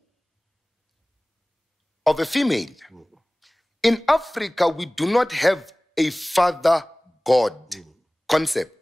Of a female. In africa we do not have a father god concept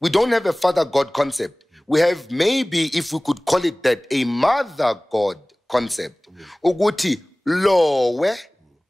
we don't have a father god concept. We have maybe if we could call it that a mother god concept. Uguti lowe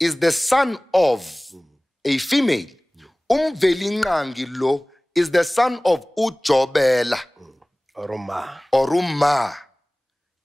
is the son of a female. Umvelinqangi lo is the son of ujobela Roma. or uma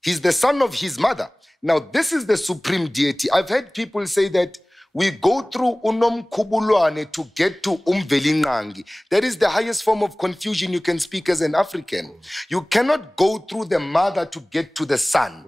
he's the son of his mother. Now this is the supreme deity. I've heard people say that we go through unomkhubulwane to get to umvelinqangi that is the highest form of confusion you can speak as an african you cannot go through the mother to get to the son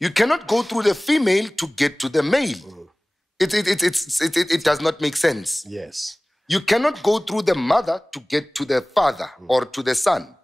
you cannot go through the female to get to the male it, it, it, it's- it, it, it does not make sense Yes. you cannot go through the mother to get to the father or to the son.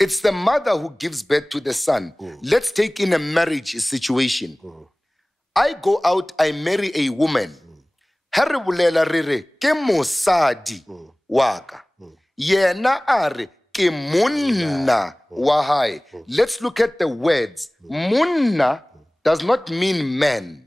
It's the mother who gives birth to the son. Mm. Let's take in a marriage situation. Mm. I go out, I marry a woman. Ha re bolela re re. Yena. Let's look at the words. Monna does not mean man.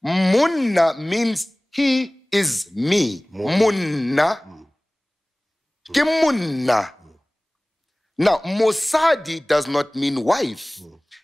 Munna means he is me. Munna. Ke munna. Now, Mosadi does not mean wife.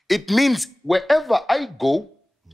It means wherever I go,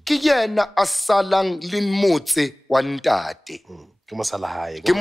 ke yena a salang le motse wa ntate. Mm, ke mosalahae, Ke.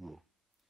Mm.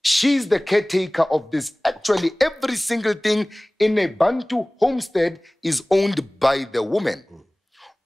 She's the caretaker of this. Actually, every single thing in a Bantu homestead is owned by the woman. Mm.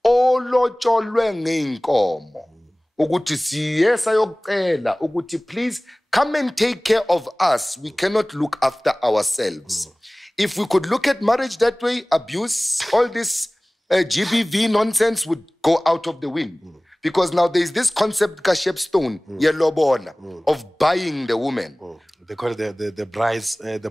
Olotsholwe ngeenkomo ukuthi siye sayocela ukuthi please come and take care of us. We cannot look after ourselves. If we could look at marriage that way, abuse, all this uh, GBV nonsense would go out of the wind. Because now there's this concept, kaShepstone, yelobola, of buying the woman. They call it the, the, the bride's uh, the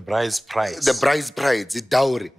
bride's price. The bride's price, the dowry.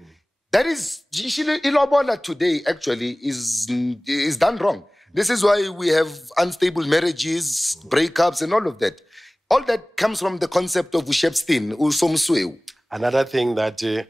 That is, ilobola today actually is, is done wrong. This is why we have unstable marriages, breakups, and all of that. All that comes from the concept of uShepstone, Usomsweu. Another thing that uh,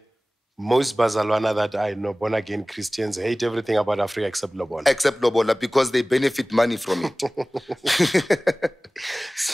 most Bazalwana that I know, born again Christians, hate everything about Africa except Lobola. except Lobola because they benefit money from it.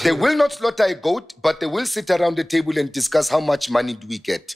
they will not slaughter a goat, but they will sit around the table and discuss how much money do we get.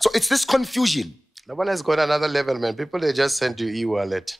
So it's this confusion. Lobola has got another level, man. People they just send you e-wallet,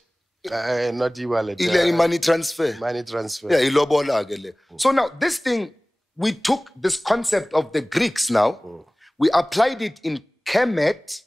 uh, not e-wallet, Ile uh, money transfer. money transfer. Yeah, ilobola ke. So now this thing, we took this concept of the Greeks now, we applied it in Kemet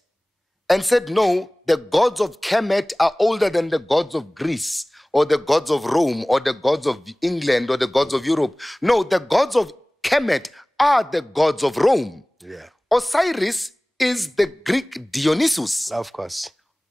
and said, no, the gods of Kemet are older than the gods of Greece or the gods of Rome or the gods of England or the gods of Europe. No, the gods of Kemet are the gods of Rome. Yeah. Osiris is the Greek Dionysus. Of course.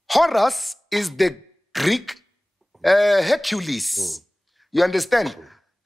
Horus is the Greek uh, Hercules. You understand?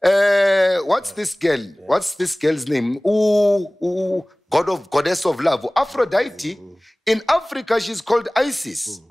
Uh, what's this girl? What's this girl's name? Ooh, ooh, god of goddess of love, Aphrodite. In Africa, she's called Isis.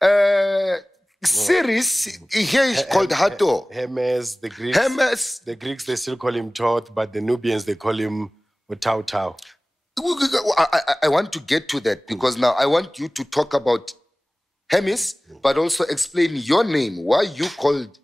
Uh, Ceres here is called Hathor. Hermes, the Greeks. Hermes. The Greeks they still call him Thoth, but the Nubians they call him Thau Thau. I, I, I want to get to that because now I want you to talk about Hermes, but also explain your name. Why you called?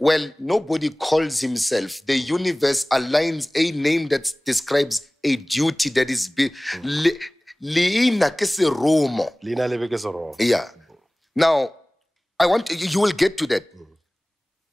Well, nobody calls himself. The universe aligns a name that describes a duty that is. Be, Le- Leina ke seromo. Lina Lebeke Soro. Yeah. Now, I want you you will get to that.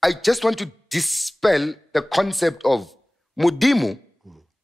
I just want to dispel the concept of Mudimu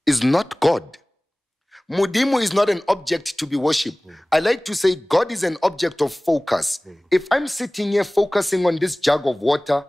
is not God. Mudimu is not an object to be worshipped. I like to say God is an object of focus. If I'm sitting here focusing on this jug of water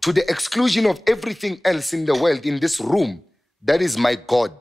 to the exclusion of everything else in the world in this room, that is my God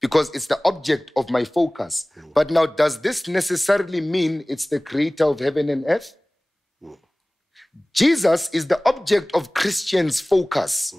because it's the object of my focus. But now, does this necessarily mean it's the creator of heaven and earth? Jesus is the object of Christians' focus.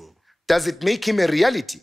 Does it make him a reality?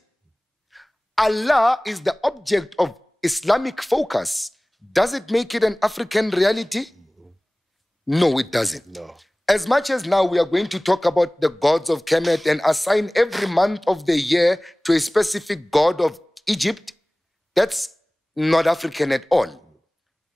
Allah is the object of Islamic focus, does it make it an African reality? No, it doesn't. No. As much as now we are going to talk about the gods of Kemet and assign every month of the year to a specific god of Egypt, that's not African at all.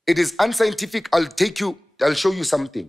It is unscientific. I'll take you, I'll show you something.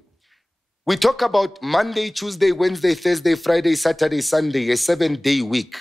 We talk about Monday, Tuesday, Wednesday, Thursday, Friday, Saturday, Sunday, a seven day week.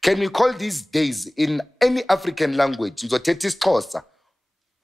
Can we call these days in any African language? Ngizothetha isiXhosa.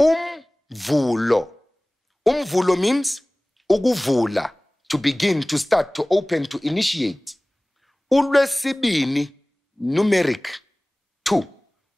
Umvulo. Umvulo means ukuvula, to begin, to start, to open, to initiate. Ulwesibini, numeric, two.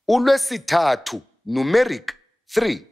Ulwesithathu, numeric, three.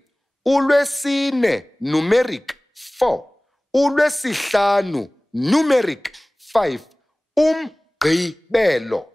Ulwesine, numeric, four. Ulwesihlanu, numeric, five. Umgqibelo.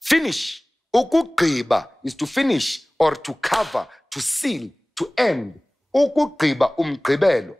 Finish. Ukugqiba is to finish or to cover, to seal, to end. Ukugqiba umgqibelo.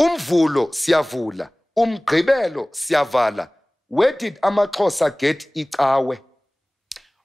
Umvulo siyavula, umgqibelo siyavala. Where did amaxhosa get icawe?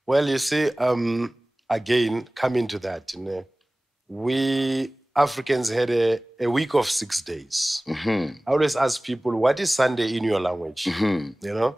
Well, you see, um, again, coming to that, you know, we Africans had a, a week of six days. I always ask people, what is Sunday in your language? You know?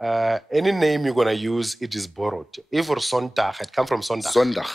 Uh, any name you're going to use, it is borrowed. If for Sonntag, it come from. Sondag.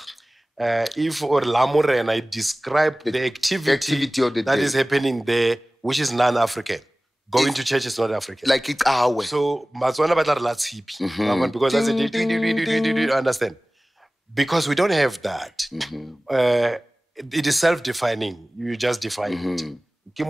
Uh, if or Lamuren, I describe the, activity, activity of the that day. is happening there, which is non-African. Going to church is not African. Like icawe. So Matswana batla re la tshipi. Mama, Because that's a Ding, ding, ding. understand. Because we don't have that. Uh, it is self-defining. You just define it. Ke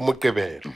moqebelo.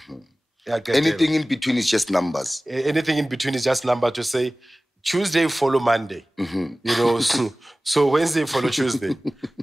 Ya qetela. Anything in between is just numbers. Anything in between is just number to say Tuesday follow Monday. Mm-hmm. You know, so, so Wednesday follow Tuesday.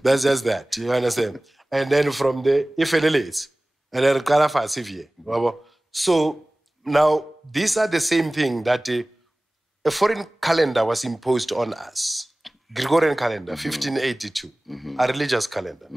That's just that. You understand? And then from there, if it is, and then Kala Fasivie. So now these are the same thing that uh, a foreign calendar was imposed on us. Gregorian calendar, mm-hmm. 1582, mm-hmm. a religious calendar.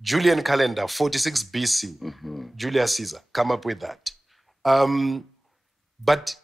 Julian calendar, 46 BC. Julius Caesar, come up with that. Um, but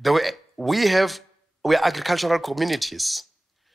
the way we have we are agricultural communities.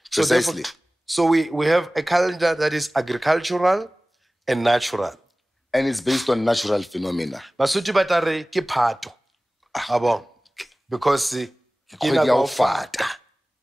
So Precisely. So we, we have a calendar that is agricultural and natural. And it's based on natural phenomena. Basotho ba tla re ke phato. Ah. A. Because eh, ke Kgwedi nako ya ya ho ho fata.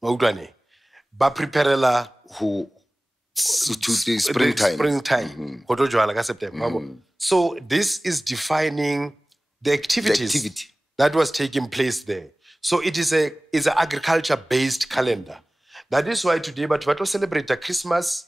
Wa utlwane? Ba preparela the the springtime. springtime. Mm-hmm. Go tlo jwala ka September. wa. Mm-hmm. So this is defining the activities activity. that was taking place there. So it is a is an agriculture based calendar. That is why today, but what celebrate the Christmas.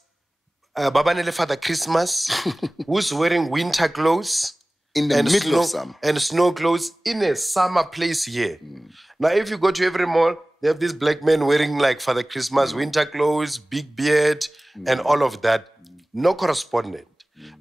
Uh, Baba Nele Father Christmas, who's wearing winter clothes In the and middle snow, of summer. and snow clothes in a summer place here. Mm. Now, if you go to every mall, they have these black men wearing like Father Christmas mm. winter clothes, big beard, mm. and all of that. No correspondent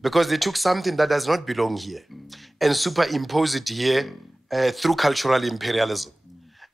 because they took something that does not belong here and superimpose it here uh, through cultural imperialism.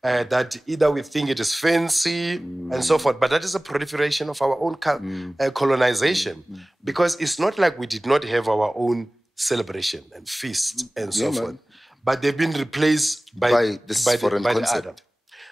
Uh, that either we think it is fancy and so forth, but that is a proliferation of our own cul- uh, colonization because it's not like we did not have our own celebration and feast and so Yeah, man. forth, but they've been replaced by, By this the- foreign by the concept. other.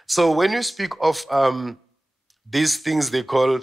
So when you speak of um, these things they call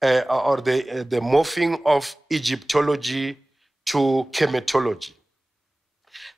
uh, or the uh, the morphing of Egyptology to Kemetology,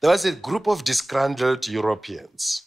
there was a group of disgruntled Europeans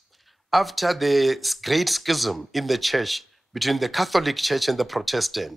after the great schism in the church between the Catholic Church and the Protestant,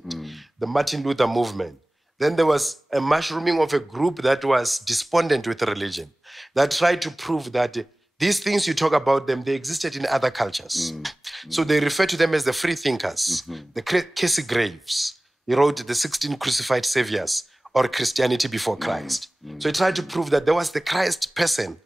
the Martin Luther movement. Then there was a mushrooming of a group that was despondent with religion, that tried to prove that these things you talk about them, they existed in other cultures. Mm. Mm. So they refer to them as the free thinkers, mm-hmm. the Cre- Kersey Graves. He wrote the 16 crucified saviors or Christianity before mm. Christ. So he tried to prove that there was the Christ person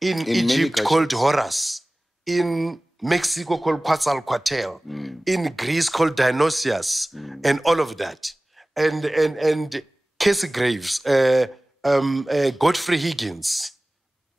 in, many Egypt called Horus, in Mexico called Quetzalcoatl, in Greece called Dionysius, and all of that. And and and Kersey Graves, uh, um, uh, Godfrey Higgins,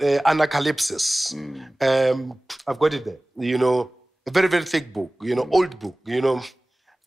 uh, Anacalypsis. Um, I've got it there. You know, a very very thick book. You know, old book. You know,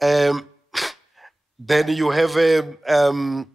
um, then you have um, um,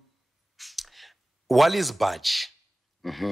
Wallis Budge.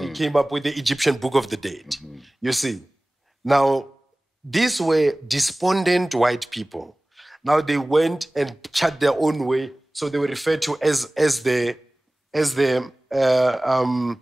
He came up with the Egyptian Book of the Dead. You see, now these were despondent white people. Now they went and chart their own way, so they were referred to as as the as the uh, um,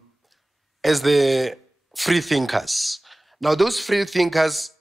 as the free thinkers. Now those free thinkers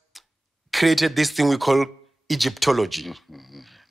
created this thing we call Egyptology,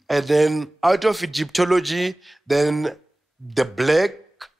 and then out of Egyptology, then the black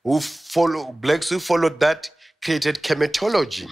who follow blacks who followed that created Kemetology.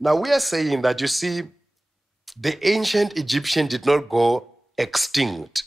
Now we are saying that you see the ancient Egyptian did not go extinct.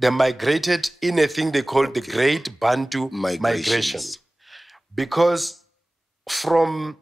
They migrated in a thing they call the Great Bantu Migration. Because from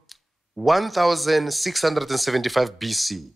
1675 BC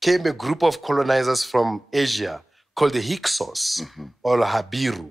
came a group of colonizers from Asia called the Hyksos mm-hmm. or Habiru,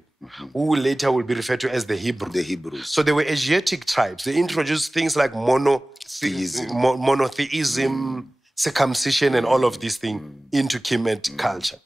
who later will be referred to as the Hebrew. The Hebrews. So they were Asiatic tribes. They introduced things like monotheism, mo- monotheism circumcision, and all of these things into Kemet culture.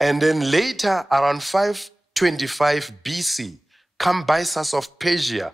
And then later, around 525 BC, Cambyses of Persia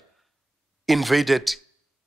invaded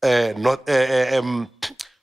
uh, not, uh, uh, um,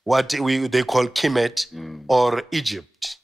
what we, they call Kemet or Egypt.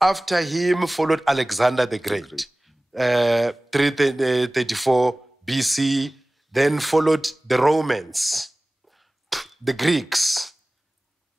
After him followed Alexander the Great, uh, 334 BC. Then followed the Romans, the Greeks,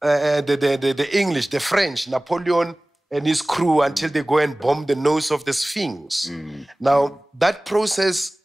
uh, the, the, the, the English, the French, Napoleon and his crew until they go and bomb the nose of the Sphinx. Now, that process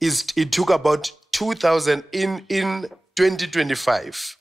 is it took about 2000 in in 2025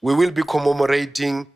we will be commemorating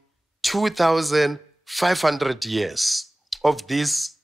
2500 years of this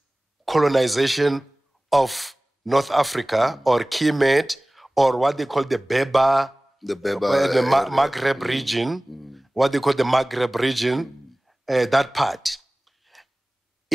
colonization of north africa or kemet or what they call the beba The Beba uh, the Ma- maghreb mm. region mm. what they call the maghreb region mm. uh, that part.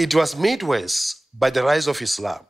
It was made worse by the rise of islam.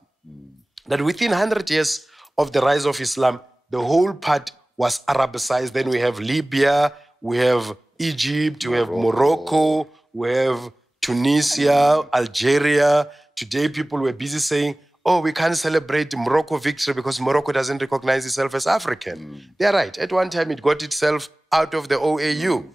That within 100 years of the rise of Islam, the whole part was Arabicized. Then we have Libya, we have Egypt, we have Morocco, we have Tunisia, Algeria. Today, people were busy saying, oh, we can't celebrate Morocco victory because Morocco doesn't recognize itself as African. They're right. At one time, it got itself out of the OAU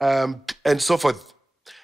um, and so forth.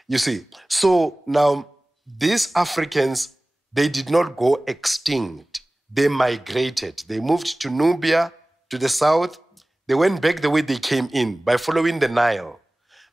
You see, so now these Africans, they did not go extinct. They migrated. They moved to Nubia, to the south. They went back the way they came in by following the Nile,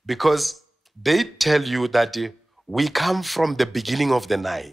because they tell you that we come from the beginning of the Nile.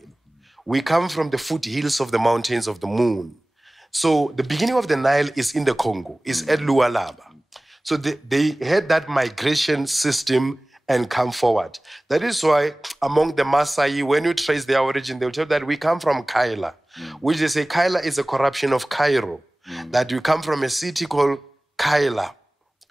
We come from the foothills of the mountains of the moon. So the beginning of the Nile is in the Congo, is at mm. Lualaba. So they, they had that migration system and come forward. That is why among the Maasai, when you trace their origin, they'll tell you that we come from Kaila, mm. which they say Kaila is a corruption of Cairo, mm. that we come from a city called Kaila,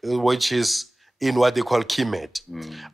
which is in what they call Kemet.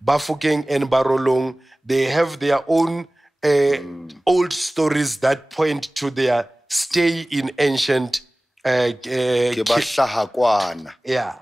Bafokeng and Barolong, they have their own uh, old stories that point to their stay in ancient uh, uh, Ke ba hlaha kwana. yeah.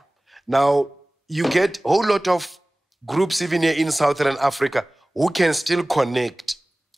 Now, you get a whole lot of groups, even here in Southern Africa, who can still connect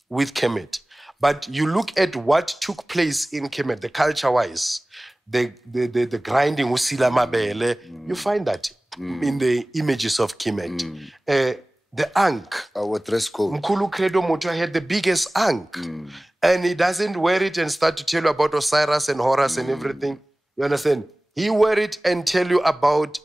with Kemet. But you look at what took place in Kemet, the culture wise, the, the, the, the grinding, usila mabele, you find that in the images of Kemet. Uh, the ankh, uh, Our dress code. Mkulu Credo Mutwa had the biggest ankh. Mm. And he doesn't wear it and start to tell you about Osiris and Horus and mm. everything. You understand? He wear it and tell you about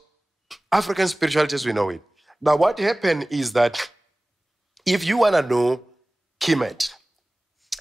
African spirituality as we know it. Now, what happened is that if you want to know Kemet,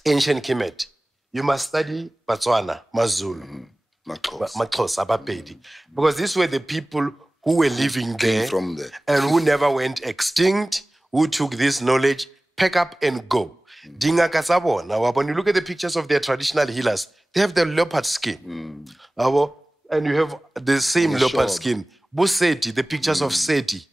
ancient Kemet, you must study Botswana, Mazulu. Mm-hmm. Maxhosa, Bapedi, because these were the people who were living there from there. and who never went extinct, who took this knowledge, pack up and go. Mm. Dingaka tsa bona, wa bona, you look at the pictures of their traditional healers, they have the leopard skin. Mm. Yabo, And you have the same leopard sure. skin. Buseti, the pictures of mm. Seti.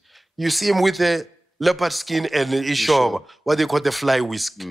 You see him with a leopard skin and ishoba, what they call the fly whisk.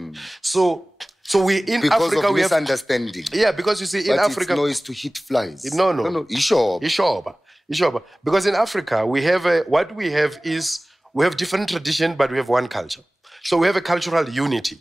So, so we in Because Africa of we have misunderstanding. yeah, because you see in But Africa it's noise to hit flies. No, no. No, no. Isho. Ishoba. Ishoba. Because in Africa, we have a, what we have is we have different tradition, but we have one culture. So we have a cultural unity.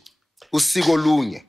Usiko lunye.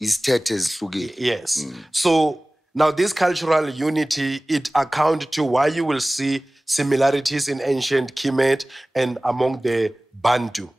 Izithethe ezihlukile. Yes. Mm. So now this cultural unity, it account to why you will see similarities in ancient Kemet and among the Bantu.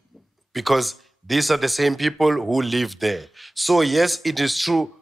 Because These are the same people who live there. So, yes, it is true.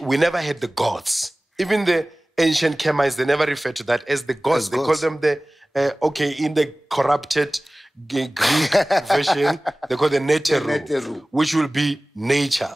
We never had the gods. Even the ancient Kemites, they never refer to that as the gods. As they gods. call them the, uh, okay, in the corrupted Greek version, they call the neteru, neteru. which will be nature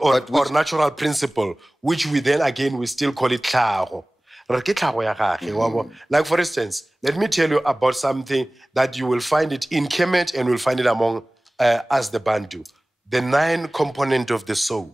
or, But or natural principle, which we then again we still call it tlhago. Re ke tlhago ya gage, wa bo- Like for instance, let me tell you about something that you will find it in Kemet and will find it among uh, us the Bantu. The nine component of the soul.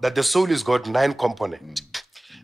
That the soul is got nine component.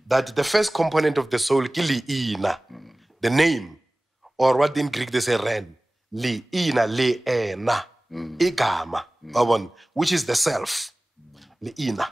That the first component of the soul liina, the name, or what in Greek they say ren, liina le ena, mm. igama, mm. wa which is the self, liina,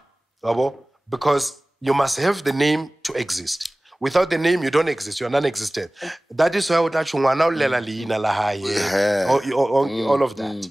because you must have the name to exist. Without the name, you don't exist. You are non-existent. That is why o tla tjho ngwana o llela leina la hae, or- or- or- mm, all of that.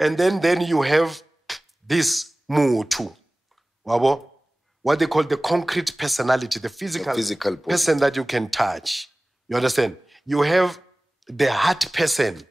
And then, then you have this mutu, wabo, what they call the concrete personality, the physical, physical person that you can touch. You understand? You have the heart person,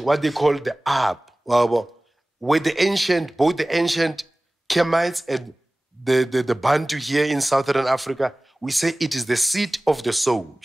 what they call the ab, where the ancient, both the ancient Kemites and the, the, the Bantu here in Southern Africa, we say it is the seat of the soul.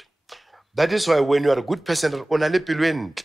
That is why when you are a good person, o na le pelo ntle.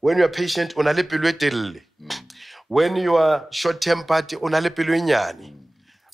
when you are patient, o na le pelo e. Mm. When you are short-tempered,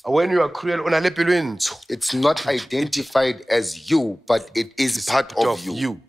When you are cruel, o na le pelo e ntsho. It's not identified as you, but it is part of, of you. you.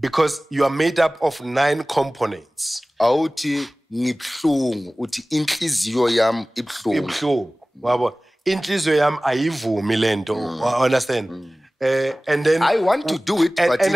Because you are made up of nine components. Awuthi ngibhlungu uthi inhliziyo yami ibhlungu. Ibuhlungu, wabo. Inhliziyo yami ayivumi lento, wa- understand? Eh, and then I want to do it, and, but and,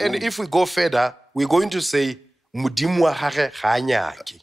and, if we go further, we're going to say modimo wa gage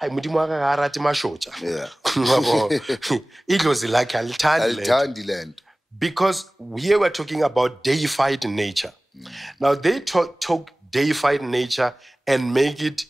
ga a nyake. Wa kwa kere? Ka Sepedi re, "Hai, modimo wa gage ga a rate mashotša." Yeah. Wa bo. Idlozi lakhe alithandi le because here we're talking about deified nature. Mm. Now they talk, talk deified nature and make it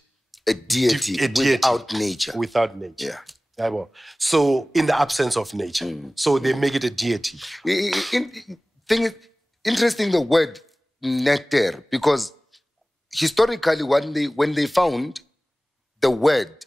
A deity, a deity without nature. Without nature. Yeah. So in the absence of nature, mm. so they make it a deity. In- thing is interesting the word neter because historically when they when they found the word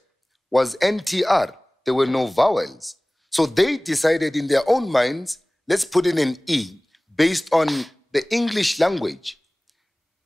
was ntr there were no vowels so they decided in their own minds let's put in an e based on the english language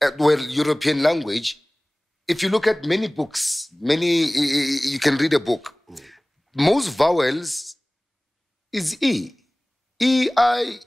uh, well european language if you look at many books many you can read a book most vowels is E. E, I,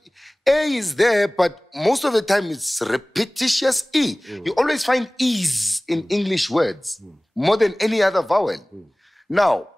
A is there, but most of the time it's repetitious E. You always find E's in English words more than any other vowel. Now,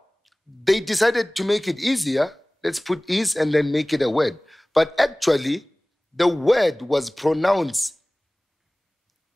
they decided to make it easier. Let's put E's and then make it a word. But actually, the word was pronounced.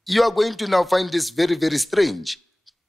You are going to now find this very, very strange.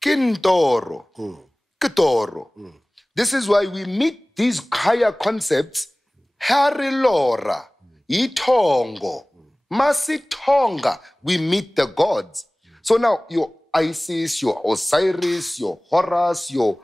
Kintoro. Hmm. Kitoro. Hmm. This is why we meet these higher concepts. Harilora, hmm. Itongo, Masitonga. We meet the gods. So now your Isis, your Osiris, your Horus, your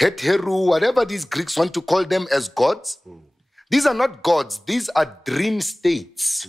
Heteru, whatever these Greeks want to call them as gods, these are not gods, these are dream states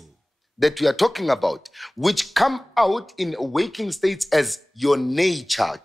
that we are talking about, which come out in waking states as your nature.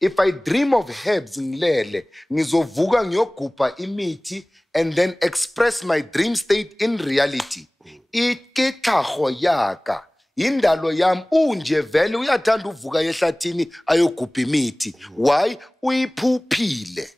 If I dream of herbs ngizovuka ngiyogubha imithi and then express my dream state in reality. Ike tlhago Indalo yam unje vele uyathanda uvuka ehlathini ayogubha imithi. Why? Uyiphuphile.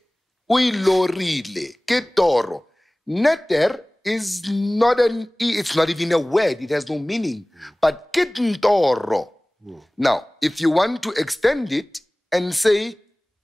Uyilorile. Ke toro. Neter is not an it's not even a word, it has no meaning. But kitntoro. Now, if you want to extend it and say,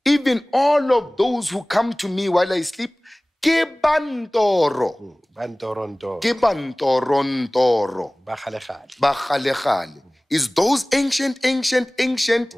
even all of those who come to me while I sleep, ke bantoro. Bantoronto. Ke bantorontoro. ba. Bakgalegale. Is those ancient, ancient, ancient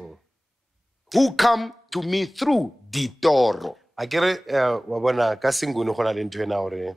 who come to me through ditoro. a kere uh, wa bona ka senguni go na le ntho ena gore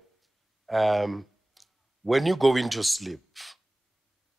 um when you go into sleep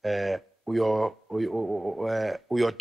uh, uyo uyo- uyo-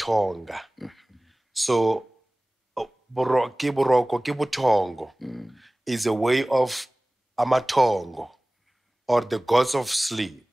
so uh, boro- ke boroko ke bothongo is a way of amathongo or the gods of sleep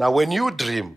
now when you dream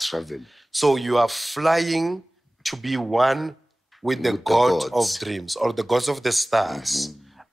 Travel. So you are flying to be one with the With the god of dreams or the gods of the stars.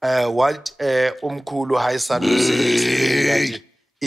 Uh, what uh, Umkulu was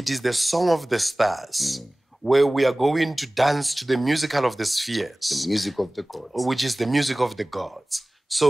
it is the song of the stars where we are going to dance to the musical of the spheres The Music of the gods. which is the music of the gods. So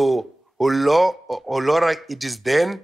Olo, Olora, it is then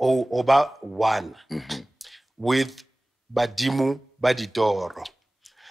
O- Oba one mm-hmm. with Badimu Baditoro.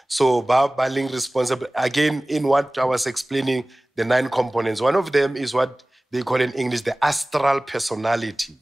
So ba baling responsible again in what I was explaining the nine components. One of them is what they call in English the astral personality.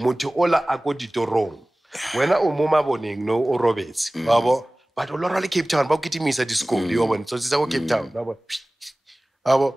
Motho ola a ko ditorong. Wena o mo maboneng no o robetse. Mm. Wa bo? But Olora le Cape Town ba o kitimisa di-school, yo bona. So tsa ko Cape Town. Mm. wa bo? Yabo.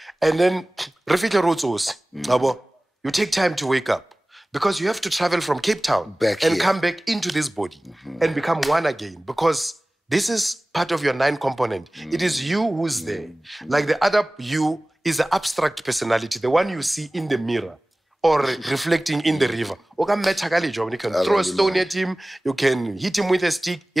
And then re fihle ro tsose. Mm. Yabo. You take time to wake up because you have to travel from Cape Town Back and here. come back into this body mm-hmm. and become one again because this is part of your nine component. It is you who's mm-hmm. there. Like the other you is the abstract personality, the one you see in the mirror or reflecting in the mm-hmm. river. O ka metha ka lejwa, when You can throw a stone at him, you can hit him with a stick, he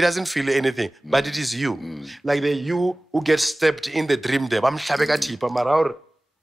doesn't feel anything, but it is you. Like the you who gets stepped in the dream there. Bam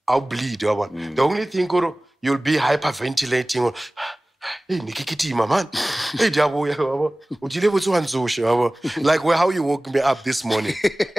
hlabe ka thipa, mara hore I'll bleed. wa bona. Mm. The only thing kore you'll be hyperventilating or hey ne ke kitima man hey diaboya yabo o dile botse wa ntsoshe yabo like where how you woke me up this morning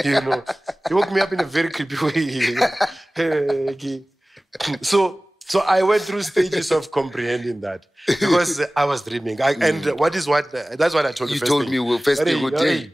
you know you woke me up in a very creepy way Hey, so so I went through stages of comprehending that because I was dreaming. I, And mm. what is what? that's what I told you. You told thing. me well, first Hey, thing, hey, hey,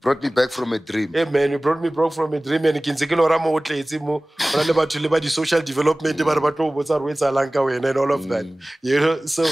brought me back from a dream. Hey man, you brought me back from a dream and ke ntse ke lora mo o tletse mo go na le batho le ba di-social development ba re ba tlo botsa re o ka wena and all of that. Mm. You know, so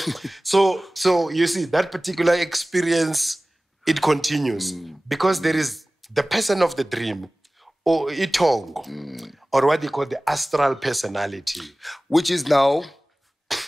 so so you see that particular experience it continues mm. because there is the person of the dream or itongo mm. or what they call the astral personality. which is now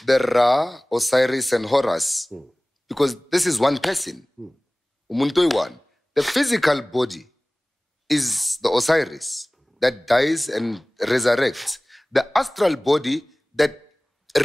the Ra, Osiris, and Horus, hmm. because this is one person. Hmm. Umuntu one. The physical body is the Osiris that dies and resurrects. The astral body that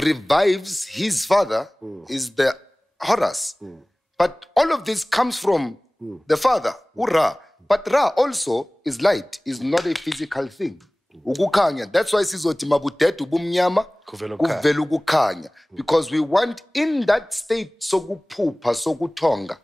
revives his father hmm. is the Horus. Hmm. But all of this comes from hmm. the father, Ura. But Ra also is light, is not a physical thing. Ukukhanya. That's why sizothi mabudede ubumnyama Kuvela ukukhanya. kuvela ukukhanya. Because we want in that state sokuphupha sokuthonga,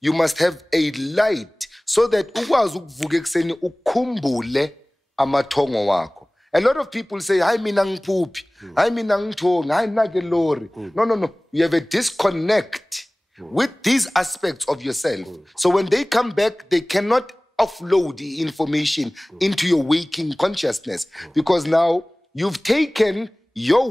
you must have a light so that ukwazi ukuvuka ekuseni ukhumbule amathongo wakho. A lot of people say, hayi mina ngiphuphi, hayi mina ngithongi, hayi nake lori. No, no, no. You have a disconnect with these aspects of yourself. So when they come back, they cannot offload the information into your waking consciousness because now you've taken your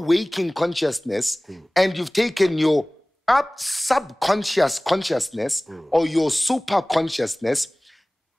waking consciousness and you've taken your up subconscious consciousness hmm. or your super consciousness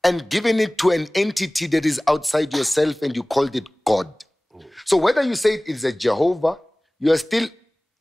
and giving it to an entity that is outside yourself and you called it God. Hmm. So whether you say it is a Jehovah, you are still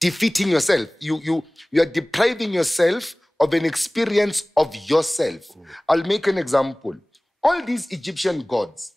defeating yourself. You you you are depriving yourself of an experience of yourself. Hmm. I'll make an example. All these Egyptian gods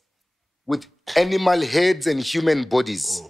with animal heads and human bodies.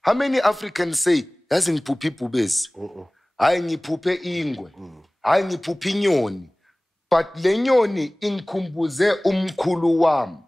How many Africans say, yazi ngiphuphe ibhubezi? Hayi ngiphuphe ingwe. Hayi ngiphuphe inyoni. But le nyoni ingikhumbuze umkhulu wami.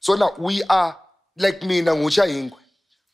So now we are like mina ngutsha ingwe.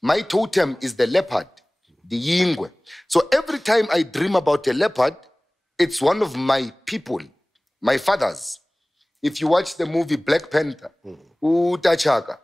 My totem is the leopard, the yingwe. So every time I dream about a leopard, it's one of my people, my fathers. If you watch the movie Black Panther, uTachaka,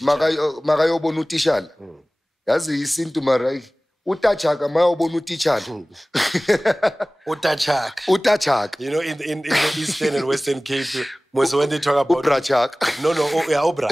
makayo- mm. makayobona utishala. Mm. Yazi isintu mara uTachaka mayobona utishala. Utachak. uTachaka, You know, in, in, in the Eastern and Western Cape, most when they talk about uBrachaka. No, no, oh, yeah, Obra.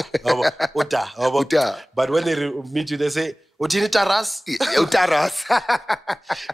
Uta. Uta. But when they meet you, they say, Utini Taras Utaras.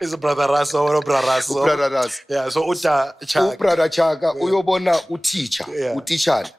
is a brother Ras or brother Ras. Ubrother Ras. Yeah, so Uta Chak. chaka uyobona utitsha Yeah. utitshala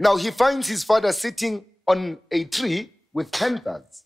now he finds his father sitting on a tree with panthers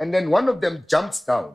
and then one of them jumps down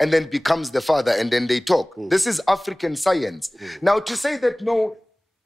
and then becomes the father and then they talk. Mm. This is african science. Mm. Now to say that no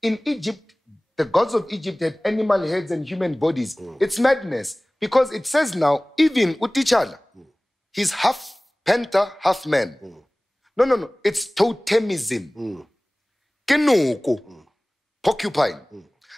in egypt the gods of egypt had animal heads and human bodies mm. it's madness. Because it says now even utitshala he's half panther half man. No no no it's totemism. Ke noko porcupine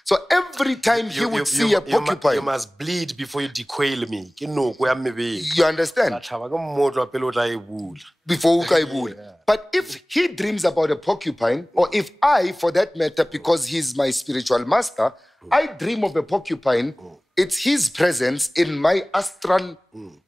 So every time he would see a you, mu- porcupine, you must bleed before you dequail me. Ke noko ya mebele you understand? Ka tlhaba ke mmotlo wa pele o tla bula. Before Ukaibul. But if he dreams about a porcupine, or if I, for that matter, because he's my spiritual master, mm. I dream of a porcupine, mm. it's his presence in my astral mm.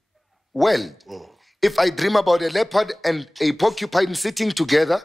world. If I dream about a leopard and a porcupine sitting together,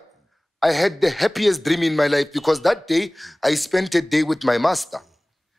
I had the happiest dream in my life because that day I spent a day with my master.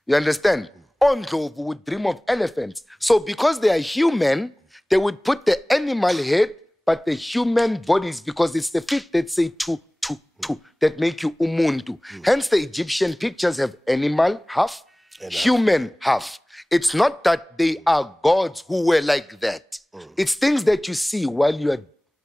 You understand? Ondlovu would dream of elephants. So because they are human, they would put the animal head, but the human bodies, because it's the feet that say two, two, two, that make you umuntu. Hence the Egyptian pictures have animal half, human half. It's not that they are gods who were like that. Mm. It's things that you see while you are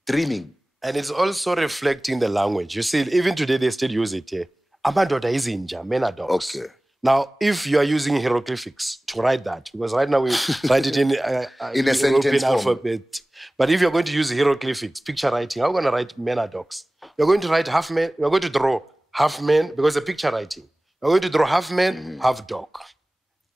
dreaming. And it's also reflecting the language you see even today they still use it here amadoda izinja men are dogs Okay. now if you are using hieroglyphics to write that because right now we write it in uh, uh, In a European sentence form. alphabet but if you're going to use hieroglyphics picture writing you going to write men are dogs you're going to write half men you're going to draw half men because the picture writing you're going to draw half men Mm-hmm. half dog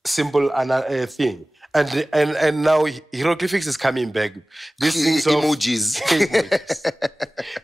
simple uh, thing. And, and and now hieroglyphics is coming back. This things of emojis.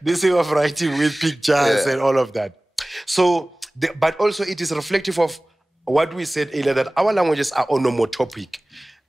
this thing of writing with pictures Yeah. and all of that. So, the, but also it is reflective of what we said earlier that our languages are onomatopic.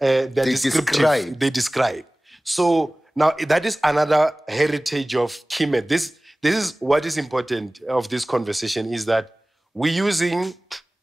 Uh, They descriptive. describe. They describe. So now that is another heritage of Kemet. This this is what is important of this conversation is that we're using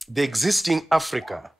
the existing Africa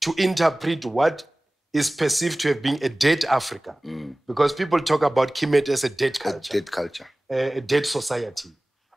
to interpret what is perceived to have been a dead Africa. Because people talk about Kemet as a dead culture, Dead culture. a, a dead society.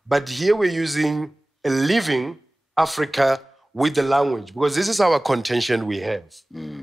But here we're using a living Africa with the language, because this is our contention we have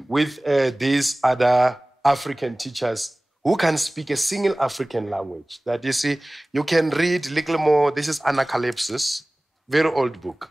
with uh, these other African teachers who can speak a single African language. That you see, you can read little more. This is Anacalypsis, very old book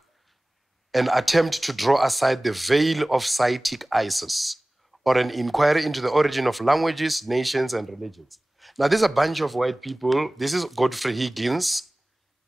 an attempt to draw aside the veil of Saitic Isis, or an inquiry into the origin of languages, nations, and religions. Now, there's a bunch of white people. This is Godfrey Higgins,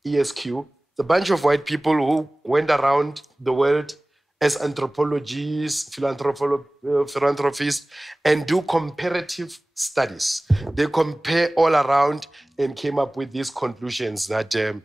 ESQ. It's a bunch of white people who went around the world as anthropologists, uh, philanthropists, and do comparative studies. They compare all around and came up with these conclusions that um,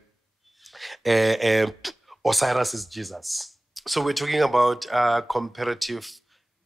uh, uh, Osiris is Jesus. So we're talking about uh, comparative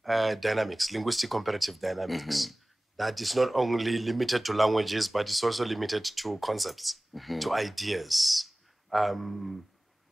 uh, dynamics, linguistic comparative dynamics. That is not only limited to languages, but it's also limited to concepts, to ideas, um,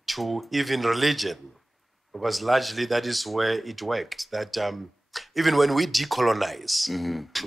to even religion, because largely that is where it worked. That um, even when we decolonize,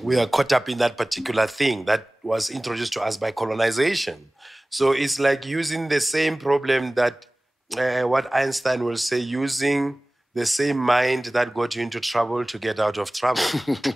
we are caught up in that particular thing that was introduced to us by colonization. So it's like using the same problem that uh, what Einstein will say, using the same mind that got you into trouble to get out of trouble.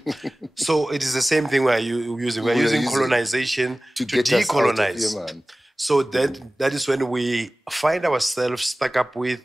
so it is the same thing we're using. We're We are using using colonization to, get us out of decolonize. here. So that that is when we find ourselves stuck up with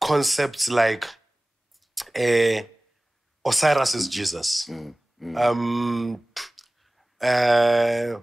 concepts like uh, Osiris is Jesus. Mm, Um, uh,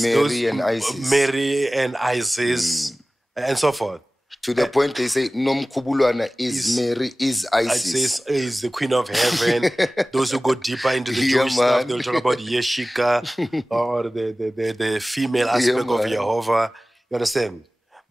Mary and Isis. Mm. Mary and Isis, and so forth. To the eh, point they say Nomkubulwana is, Is- Mary, is Isis. Isis eh, is the queen of heaven. Those who go deeper into the Yeah, Jewish stuff, they'll talk about Yeshika or the, the, the, the female aspect of man. Jehovah. You understand?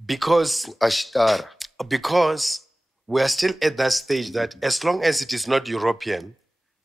Because Ashtar. because we are still at that stage that as long as it is not European,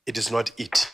it is not it.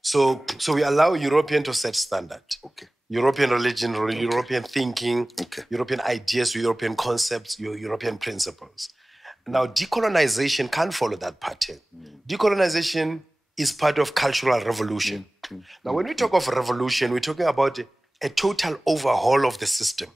So, so we allow European to set standard. Okay. European religion, European thinking, Okay. European ideas, European concepts, Eu- European principles. Now, decolonization can't follow that pattern. Mm. Decolonization is part of cultural revolution. Mm. Mm. Now, when we talk of revolution, we're talking about a, total overhaul of the system.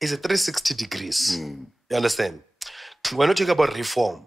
It's a 360 degrees. You understand? We're not talking about reform.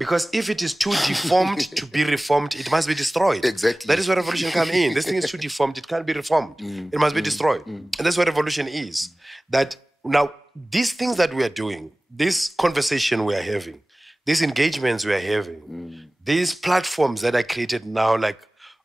Because if it is too deformed to be reformed, it must be destroyed. Exactly. That is where revolution come in. This thing is too deformed, it can't be reformed. Mm, it must be mm, destroyed. Mm. And that's what revolution is. That now these things that we are doing, this conversation we are having, these engagements we are having, these platforms that are created now, like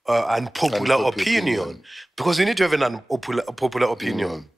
uh, unpopular, Unpopular opinion, opinion. because we need to have an unpopular popular opinion.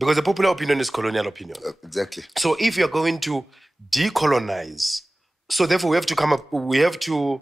Because the popular opinion is colonial opinion. Uh, exactly. So if you're going to decolonize So therefore, we have to come up. We have to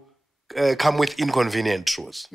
uh, come with inconvenient truths.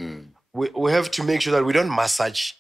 We, we have to make sure that we don't massage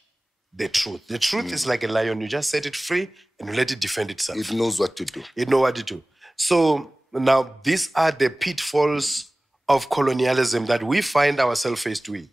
the truth. The truth is like a lion. You just set it free and you let it defend itself. It knows what to do. It knows what to do. So now these are the pitfalls of colonialism that we find ourselves faced with.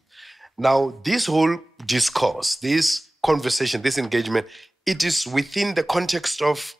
Now, this whole discourse, this conversation, this engagement, it is within the context of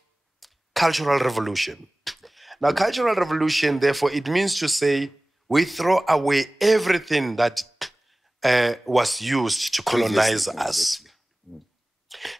cultural revolution. Now, cultural revolution, therefore, it means to say we throw away everything that uh, was used to colonize Previously, us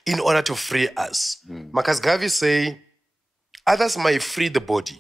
in order to free us. Marcus Garvey say, others might free the body,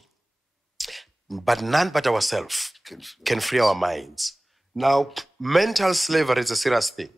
but none but ourselves Can free can free our minds. Now, mental slavery is a serious thing.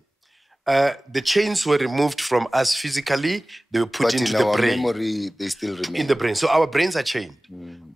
Uh, the chains were removed from us physically, they were put But into in the our brain. memory, they still remain. In the brain. So our brains are chained.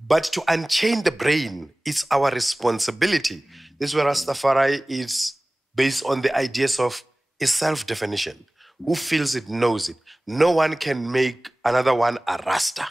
But to unchain the brain is our responsibility. This is where Rastafari is based on the ideas of a self definition. Who feels it knows it. No one can make another one a Rasta.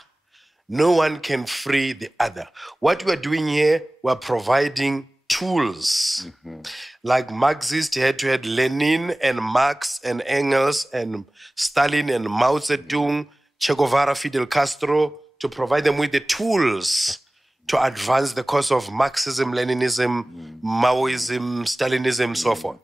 No one can free the other. What we're doing here, we're providing tools. Mm-hmm. Like Marxist head to head Lenin and Marx and Engels and Stalin and Mao Zedong, Che Guevara, Fidel Castro, to provide them with the tools to advance the cause of Marxism, Leninism, Maoism, Stalinism, so mm. forth.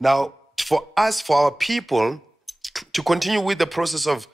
Now, for us, for our people, to continue with the process of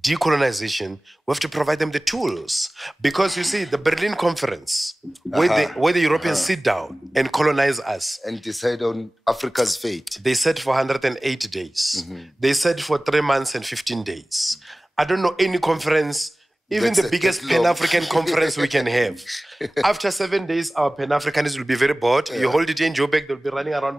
decolonization, we have to provide them the tools. Because you see, the Berlin Conference, where, the, uh-huh. where the Europeans uh-huh. sit down and colonize us, and decide on Africa's fate. they said for 108 days. Mm-hmm. They said for three months and 15 days. I don't know any conference, even That's the biggest. Pan African conference we can have. After seven days, our Pan Africanists will be very bored. You hold it in Joburg, they'll be running around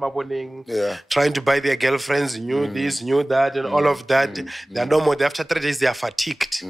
Maboneng, Yeah. trying to buy their girlfriends, knew this, new that, and all of that. They're no more. After three days, they are fatigued.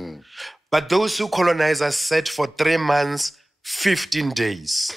But those who colonize us said for three months, 15 days.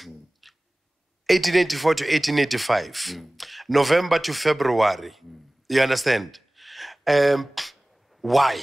1884 to 1885, November to February. You understand? Um, why?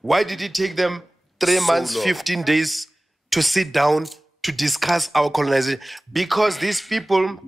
Why did it take them three So months, long. 15 days to sit down to discuss our colonization? Because these people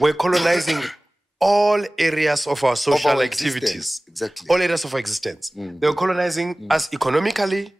were colonizing all areas of our Of social our activities. Exactly. all areas of our existence. They were colonizing us economically,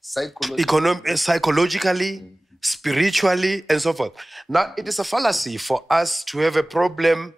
Psychology. econom- uh, psychologically, spiritually, and so forth. Now, it is a fallacy for us to have a problem,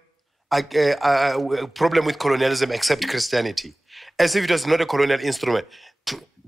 uh, uh, a problem with colonialism except Christianity, as if it was not a colonial instrument.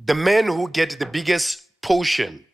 The men who get the biggest portion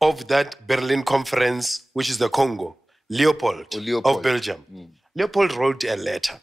of that Berlin conference, which is the Congo, Leopold, Oh, Leopold. of Belgium, mm. Leopold wrote a letter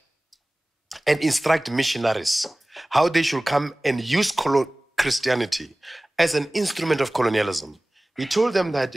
and instruct missionaries how they should come and use Christianity as an instrument of colonialism. He told them that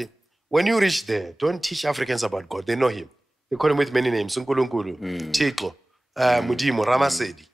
when you reach there, don't teach Africans about God. They know Him. They call Him with many names: Nkulunkulu, mm. Tiko, uh, mm. Mudimu, Ramasedi.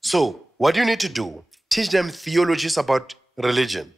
So, what do you need to do, teach them theologies about religion.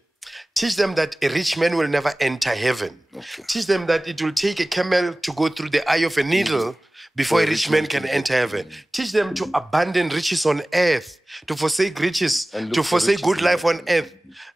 Teach them that a rich man will never enter heaven. Teach them that it will take a camel to go through the eye of a needle before a rich man can enter heaven. Teach them to abandon riches on earth, to forsake riches, to forsake riches good life on earth,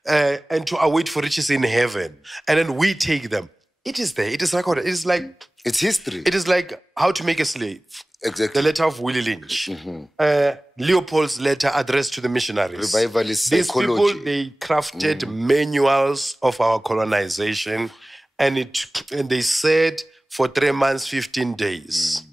uh, and to await for riches in heaven. And then we take them. It is there. It is recorded. It is like It's history. it is like how to make a slave. The letter of Willie Lynch, uh, Leopold's letter addressed to the missionaries. Revivalist These psychology. people they crafted manuals of our colonization, and it and they said for three months, fifteen days,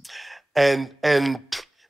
and and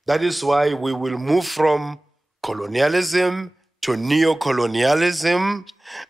that is why we will move from colonialism to neo-colonialism,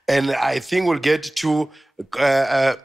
and I think we'll get to. Uh, uh,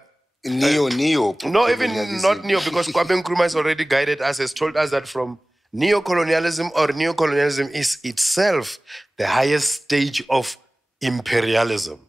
neo, neo. no, even not neo, because Kwame Nkrumah has already guided us, has told us that from neo-colonialism or neo-colonialism is itself the highest stage of imperialism.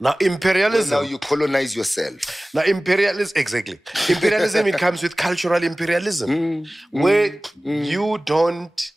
Now, imperialism. Now you colonize yourself. Now, imperialism, exactly. Imperialism, it comes with cultural imperialism, mm, where mm, mm. you don't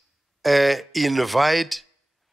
uh, invite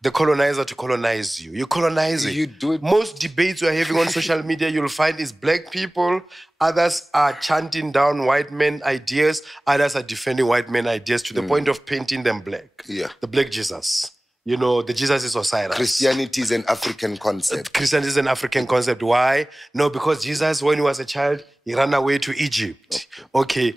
the colonizer to colonize you. You colonize it. You do it- Most debates we're having on social media, you'll find is black people. Others are chanting down white men ideas. Others are defending white men ideas to the mm. point of painting them black. Yeah. The black Jesus. You know, the Jesus is Osiris. Christianity is an African concept. Christianity is an African concept. Why? No, because Jesus, when he was a child, he ran away to Egypt. Okay,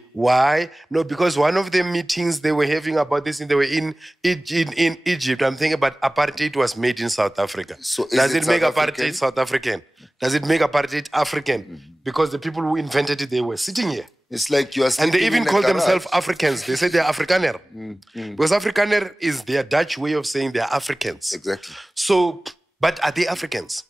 why? No, because one of the meetings they were having about this, they were in in, in Egypt. I'm thinking about apartheid was made in South Africa. So does it it, make apartheid? South African? Does it make apartheid African? Mm-hmm. Because the people who invented it, they were sitting here. It's like you are And they even call themselves Africans. They say they're Afrikaner. Mm, mm. Because Afrikaner is their Dutch way of saying they're Africans. Exactly. So, but are they Africans?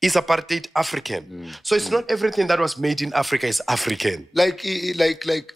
Is apartheid African? Mm, so it's not everything that was made in Africa is African. Like, like, like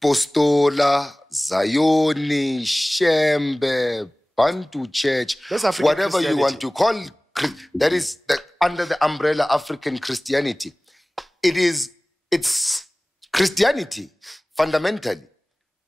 Postola, Zayoni, Shembe, Bantu Church, That's African whatever you want to call that is the, under the umbrella African Christianity. It is it's Christianity fundamentally.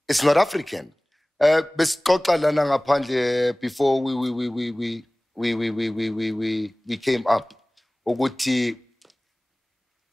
It's not African. Uh, besixoxa before we we we we we we we we we we came up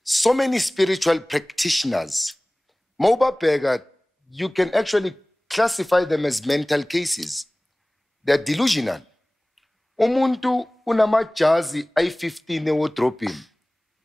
so many spiritual practitioners mawubabheka you can actually classify them as mental cases they're delusional umuntu unamajazi ayi-15 ewardrobhini a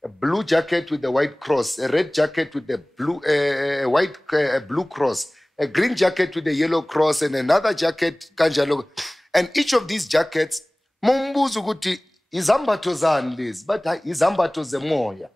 blue jacket with a white cross a red jacket with a blue uh, white uh, blue cross a green jacket with a yellow cross and another jacket kanjalo. And each of these jackets mumbuza ukuthi izambatho zani lezi bathi hayi zemoya.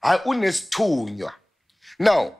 Hayi unesithunywa. Now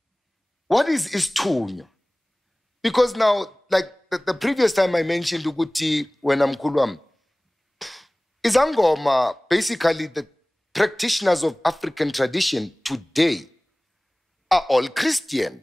what is isithunywa? Because now like the, the previous time i mentioned ukuthi wena mkhulu wami izangoma basically the practitioners of african tradition today are all christian.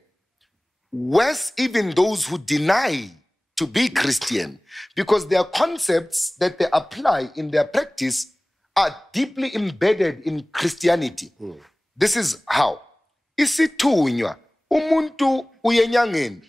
Worse even those who deny to be christian because their concepts that they apply in their practice are deeply embedded in christianity. Hmm. This is how. Isithunywa umuntu uyenyangeni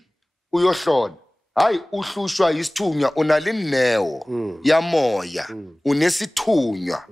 uyohlola hayi uhlushwa isithunywa unalinewo hmm. yamoya hmm. unesithunywa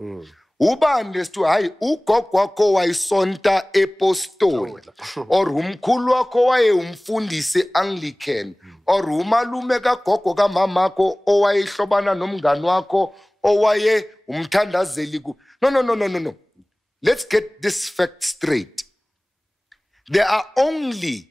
ubani lesithunywa hayi ugogo wakho wayisonta epostoli. Or umkhulu wakho waye umfundisi anglican or umalume kagogo kamamakho owayehlobana nomngani wakho owaye umthandazeli ku? No no no no no no. Let's get this fact straight. There are only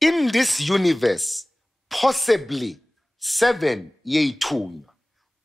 in this universe possibly seven yeyithunywa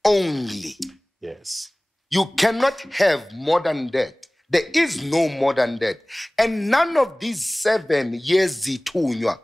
only. Yes. You cannot have more than that. There is no more than that. And none of these seven years zithunywa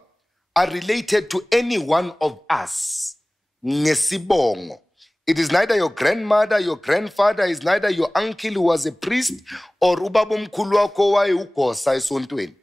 are related to any one of us. Ngesibongo. It is neither your grandmother your grandfather is neither your uncle who was a priest or ubaba omkhulu wakho waye ugosa esontweni.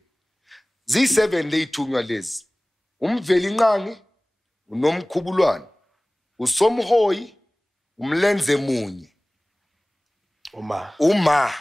Ziyi-seven leyithunywa lezi. Umvelinqangi unomkhubulwane. Usomhoyi umlenze munye Uma. uma.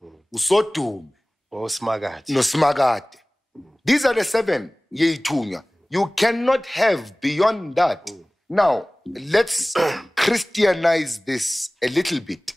Mm. Usodume. Osmagati. nosimakade mm. these are the seven yeyithunywa. You cannot have beyond that. Mm. Now let's christianize this a little bit.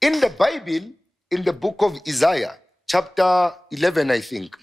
In the bible in the book of isaiah chapter 11 i think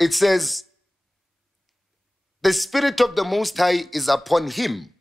it says the spirit of the most high is upon him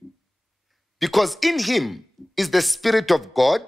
because in him is the spirit of God,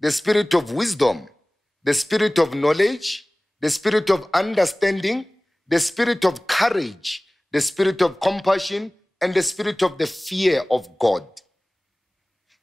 the spirit of wisdom, the spirit of knowledge, the spirit of understanding, the spirit of courage, the spirit of compassion, and the spirit of the fear of God.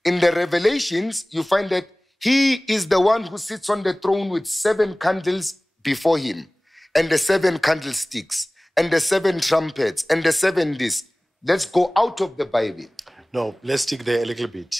In the revelations, you find that he is the one who sits on the throne with seven candles before him, and the seven candlesticks, and the seven trumpets, and the seven this. Let's go out of the Bible. No, let's stick there a little bit.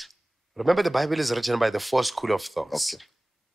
Remember, the Bible is written by the four school of thoughts. Okay.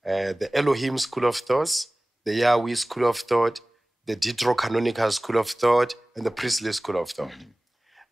Uh, the Elohim school of thoughts, the Yahweh school of thought, the Deuterocanonical school of thought, and the priestly school of thought.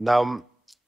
Now,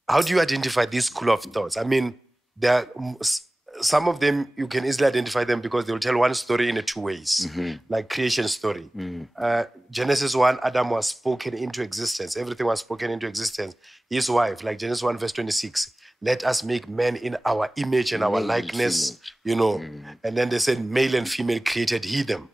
how do you identify these school of thoughts? I mean, there are, mm, some of them you can easily identify them because they will tell one story in two ways, like creation story. Uh, Genesis 1, Adam was spoken into existence. Everything was spoken into existence. His wife, like Genesis 1, verse 26, let us make man in our image and our likeness, you know. And then they said, male and female created he them.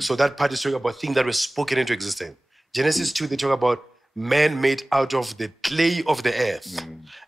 So that part is talking about things that were spoken into existence. Genesis 2, they talk about man made out of the clay of the earth.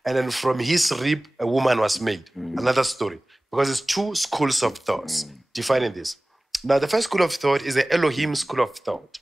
And then from his rib, a woman was made. Another story. Because it's two schools of thoughts defining this. Now, the first school of thought is the Elohim school of thought.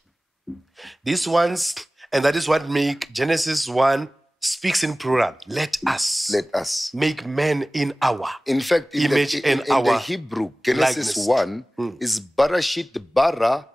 These ones, and that is what make Genesis 1 speaks in plural. Let us Let us. make man in our In fact, in, image the, in, in the our Hebrew, Genesis likeness. 1 hmm. is Barashit bara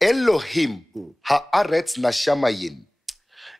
Elohim haaretz nashamayin.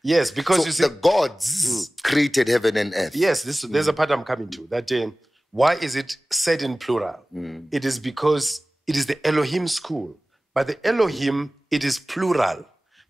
Yes, because So you see, the gods hmm. created heaven and earth. yes, this, there's a hmm. part I'm coming to. That um, why is it said in plural? Hmm. It is because it is the Elohim school, but the Elohim it is plural.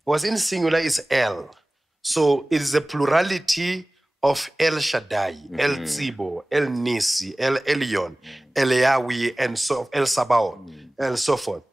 Because in singular is El, so it is a plurality of El Shaddai, hmm. El Tzibo, El Nisi, El Elyon, hmm. El Yahweh, and so El Sabaoth, and so forth.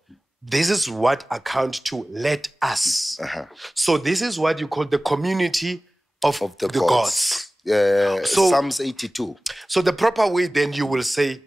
This is what account to let us. Uh-huh. So this is what you call the community of, Of the, the gods. gods. Uh, So- Psalms 82. So the proper way then you will say,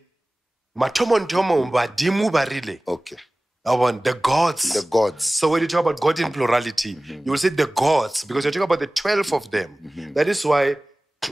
Matomon badimo barile. Okay. The gods. The gods. So when you talk about God in plurality, you will say the gods because you're talking about the 12 of them. That is why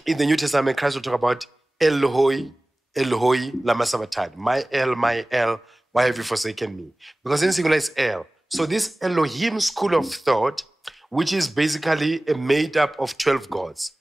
in the New Testament, Christ will talk about Elhoi, Elhoi, Lama Sabbatai. My El, my El, why have you forsaken me? Because in singular is El. So this Elohim school of thought, which is basically a made up of 12 gods,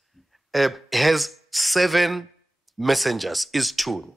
uh, has seven messengers, is two,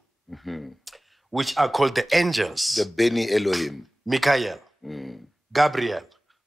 which are called the angels. The Beni Elohim. Michael, Gabriel,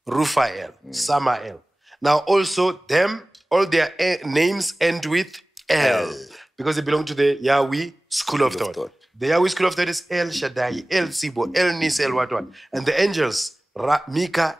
Raphael, Samael. Now also them, all their eh, names end with El because they belong to the Yahweh school of thought. thought. The Yahweh school of thought is El Shaddai, El Sibo, El Nis, El what what. And the angels, Ra- Michael,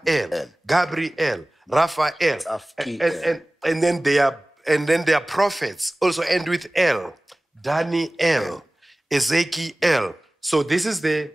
Gabriel, Raphael, Afki and, and, and then they are and then their prophets also end with L. Daniel, L, Ezekiel. So this is the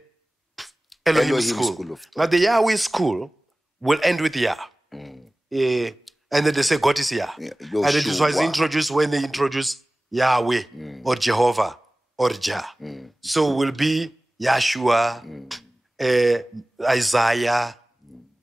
Elohim, Elohim school. school of thought. now the Yahweh school will end with Yah. Mm. Eh, and then they say God is Yah. Yeah, and it is why it's Yoshua. introduced when they introduce Yahweh mm. or Jehovah or Jah. Mm. So will be Yahshua, eh, Isaiah,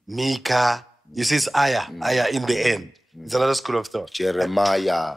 Micah. You see, it's Ayah, Ayah in the end. It's another school of thought. Jeremiah.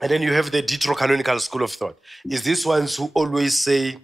And then you have the deuterocanonical school of thought. Is these ones who always say,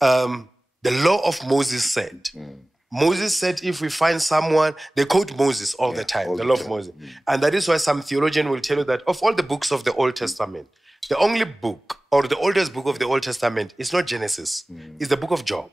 um, the law of Moses said. Hmm. Moses said, if we find someone, they quote Moses all the time, all the the law of time. Moses. Hmm. And that is why some theologian will tell you that of all the books of the Old Testament, the only book or the oldest book of the Old Testament is not Genesis, hmm. it's the book of Job.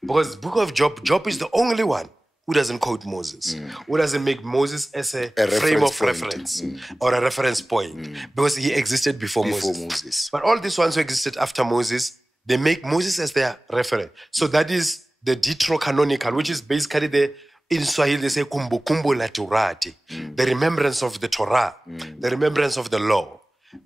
Because the book of Job, Job is the only one who doesn't quote Moses, mm. who doesn't make Moses as a, A frame of reference point. reference mm. or a reference point mm. because he existed before, Before Moses. Moses. But all these ones who existed after Moses, they make Moses as their reference. So that is the deuterocanonical, which is basically the in Swahili they say kumbu kumbu la Torati, the remembrance of the Torah, the remembrance of the law.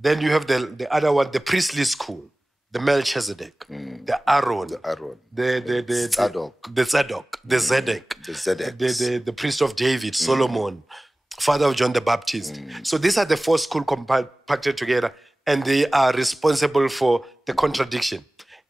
Then you have the, the other one, the priestly school, the Melchizedek, mm. the Aaron, Aaron. the the the Zadok. the Zadok, the mm. Zedek, The Zedeks. the, the, the priest of David, mm. Solomon, father of John the Baptist. So these are the four schools compacted together, and they are responsible for the contradiction.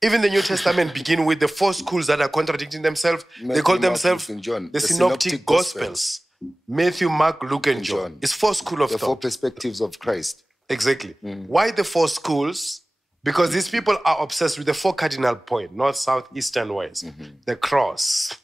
Even the New Testament begin with the four schools that are contradicting themselves. they call themselves John. the, The synoptic, synoptic gospels. gospels. Matthew, Mark, Luke, and John. John. It's four school of thought. The thought. four perspectives of Christ. Exactly. Why the four schools? Because these people are obsessed with the four cardinal point: north, south, east, and west. The cross.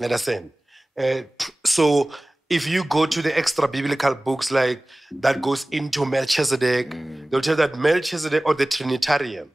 Understand? Uh, so if you go to the extra biblical books like that goes into Melchizedek, they'll tell that Melchizedek or the Trinitarian,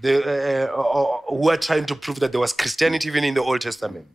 the, uh, uh, who are trying to prove that there was Christianity even in the Old Testament.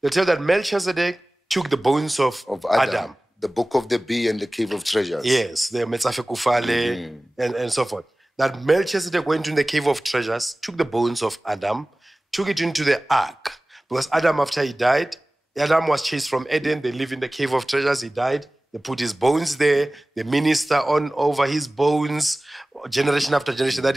They'll tell that Melchizedek took the bones of, Of Adam. Adam The book of the bee and the cave of treasures. Yes, the Metzafe Kufale and, and so forth. That Melchizedek went in the cave of treasures, took the bones of Adam, took it into the ark. Because Adam, after he died, Adam was chased from Eden. They live in the cave of treasures. He died. They put his bones there. They minister on over his bones, generation after generation. That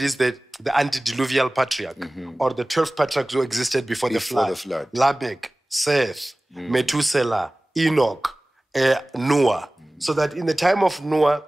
is the, the antediluvial patriarch, mm-hmm. or the 12 patriarchs who existed before, the, flood. the flood. Lamech, Seth, mm. Methuselah, Enoch, uh, Noah. Mm. So that in the time of Noah,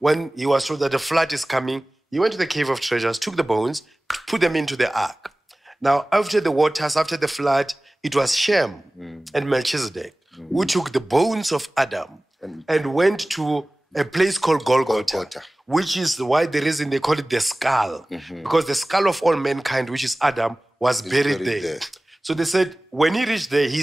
when he was told that the flood is coming, he went to the cave of treasures, took the bones, put them into the ark. Now, after the waters, after the flood, it was Shem mm. and Melchizedek mm. who took the bones of Adam and, went to a place called Golgotha, Golgotha. which is why the reason they call it the skull, Mm-hmm. because the skull of all mankind, which is Adam, was buried, buried there. there. So they said when he reached there, he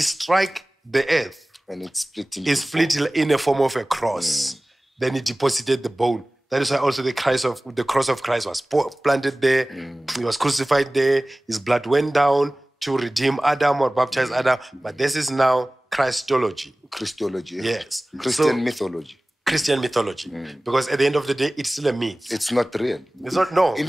struck the earth, And it split in is split in a form of a cross. Mm. Then he deposited the bone. That is why also the Christ of the cross of Christ was planted there. Mm. He was crucified there. His blood went down to redeem Adam or baptize mm. Adam. But this is now Christology, Christology. Yes. Christian So- mythology. Christian mythology. Mm. Because at the end of the day, it's still a myth. It's not real. It's not no. In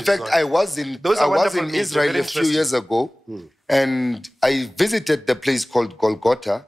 fact, not. I was in Those I was in Israel a few years ago, and I visited the place called Golgotha.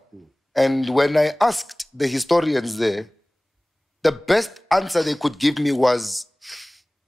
And when I asked the historians there, the best answer they could give me was,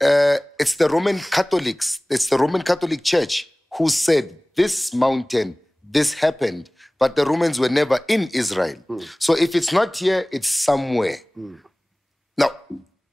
uh, "It's the Roman Catholics, it's the Roman Catholic Church who said this mountain, this happened." But the Romans were never in Israel. Hmm. So if it's not here, it's somewhere. Hmm. Now,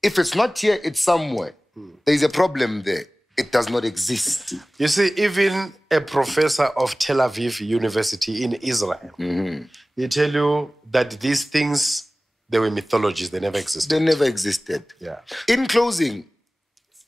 if it's not here, it's somewhere. Hmm. There is a problem there. It does not exist. You see, even a professor of Tel Aviv University in Israel, mm-hmm. he tell you that these things they were mythologies; they never existed. They never existed. Yeah. In closing,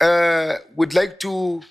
uh, we'd like to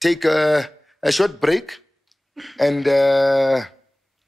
take a, a short break, and uh,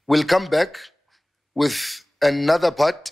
we'll come back with another part.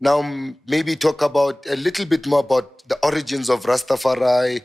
Now, maybe talk about a little bit more about the origins of Rastafari,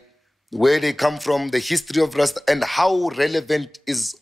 where they come from, the history of Rasta, and how relevant is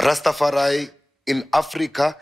Rastafari in Africa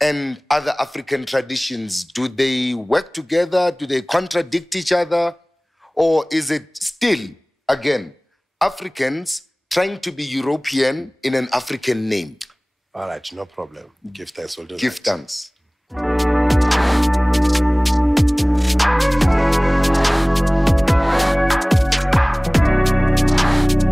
and other African traditions? Do they work together? Do they contradict each other? Or is it still, again, Africans trying to be European in an African name? All right, no problem. Give thanks. We'll Give that. thanks.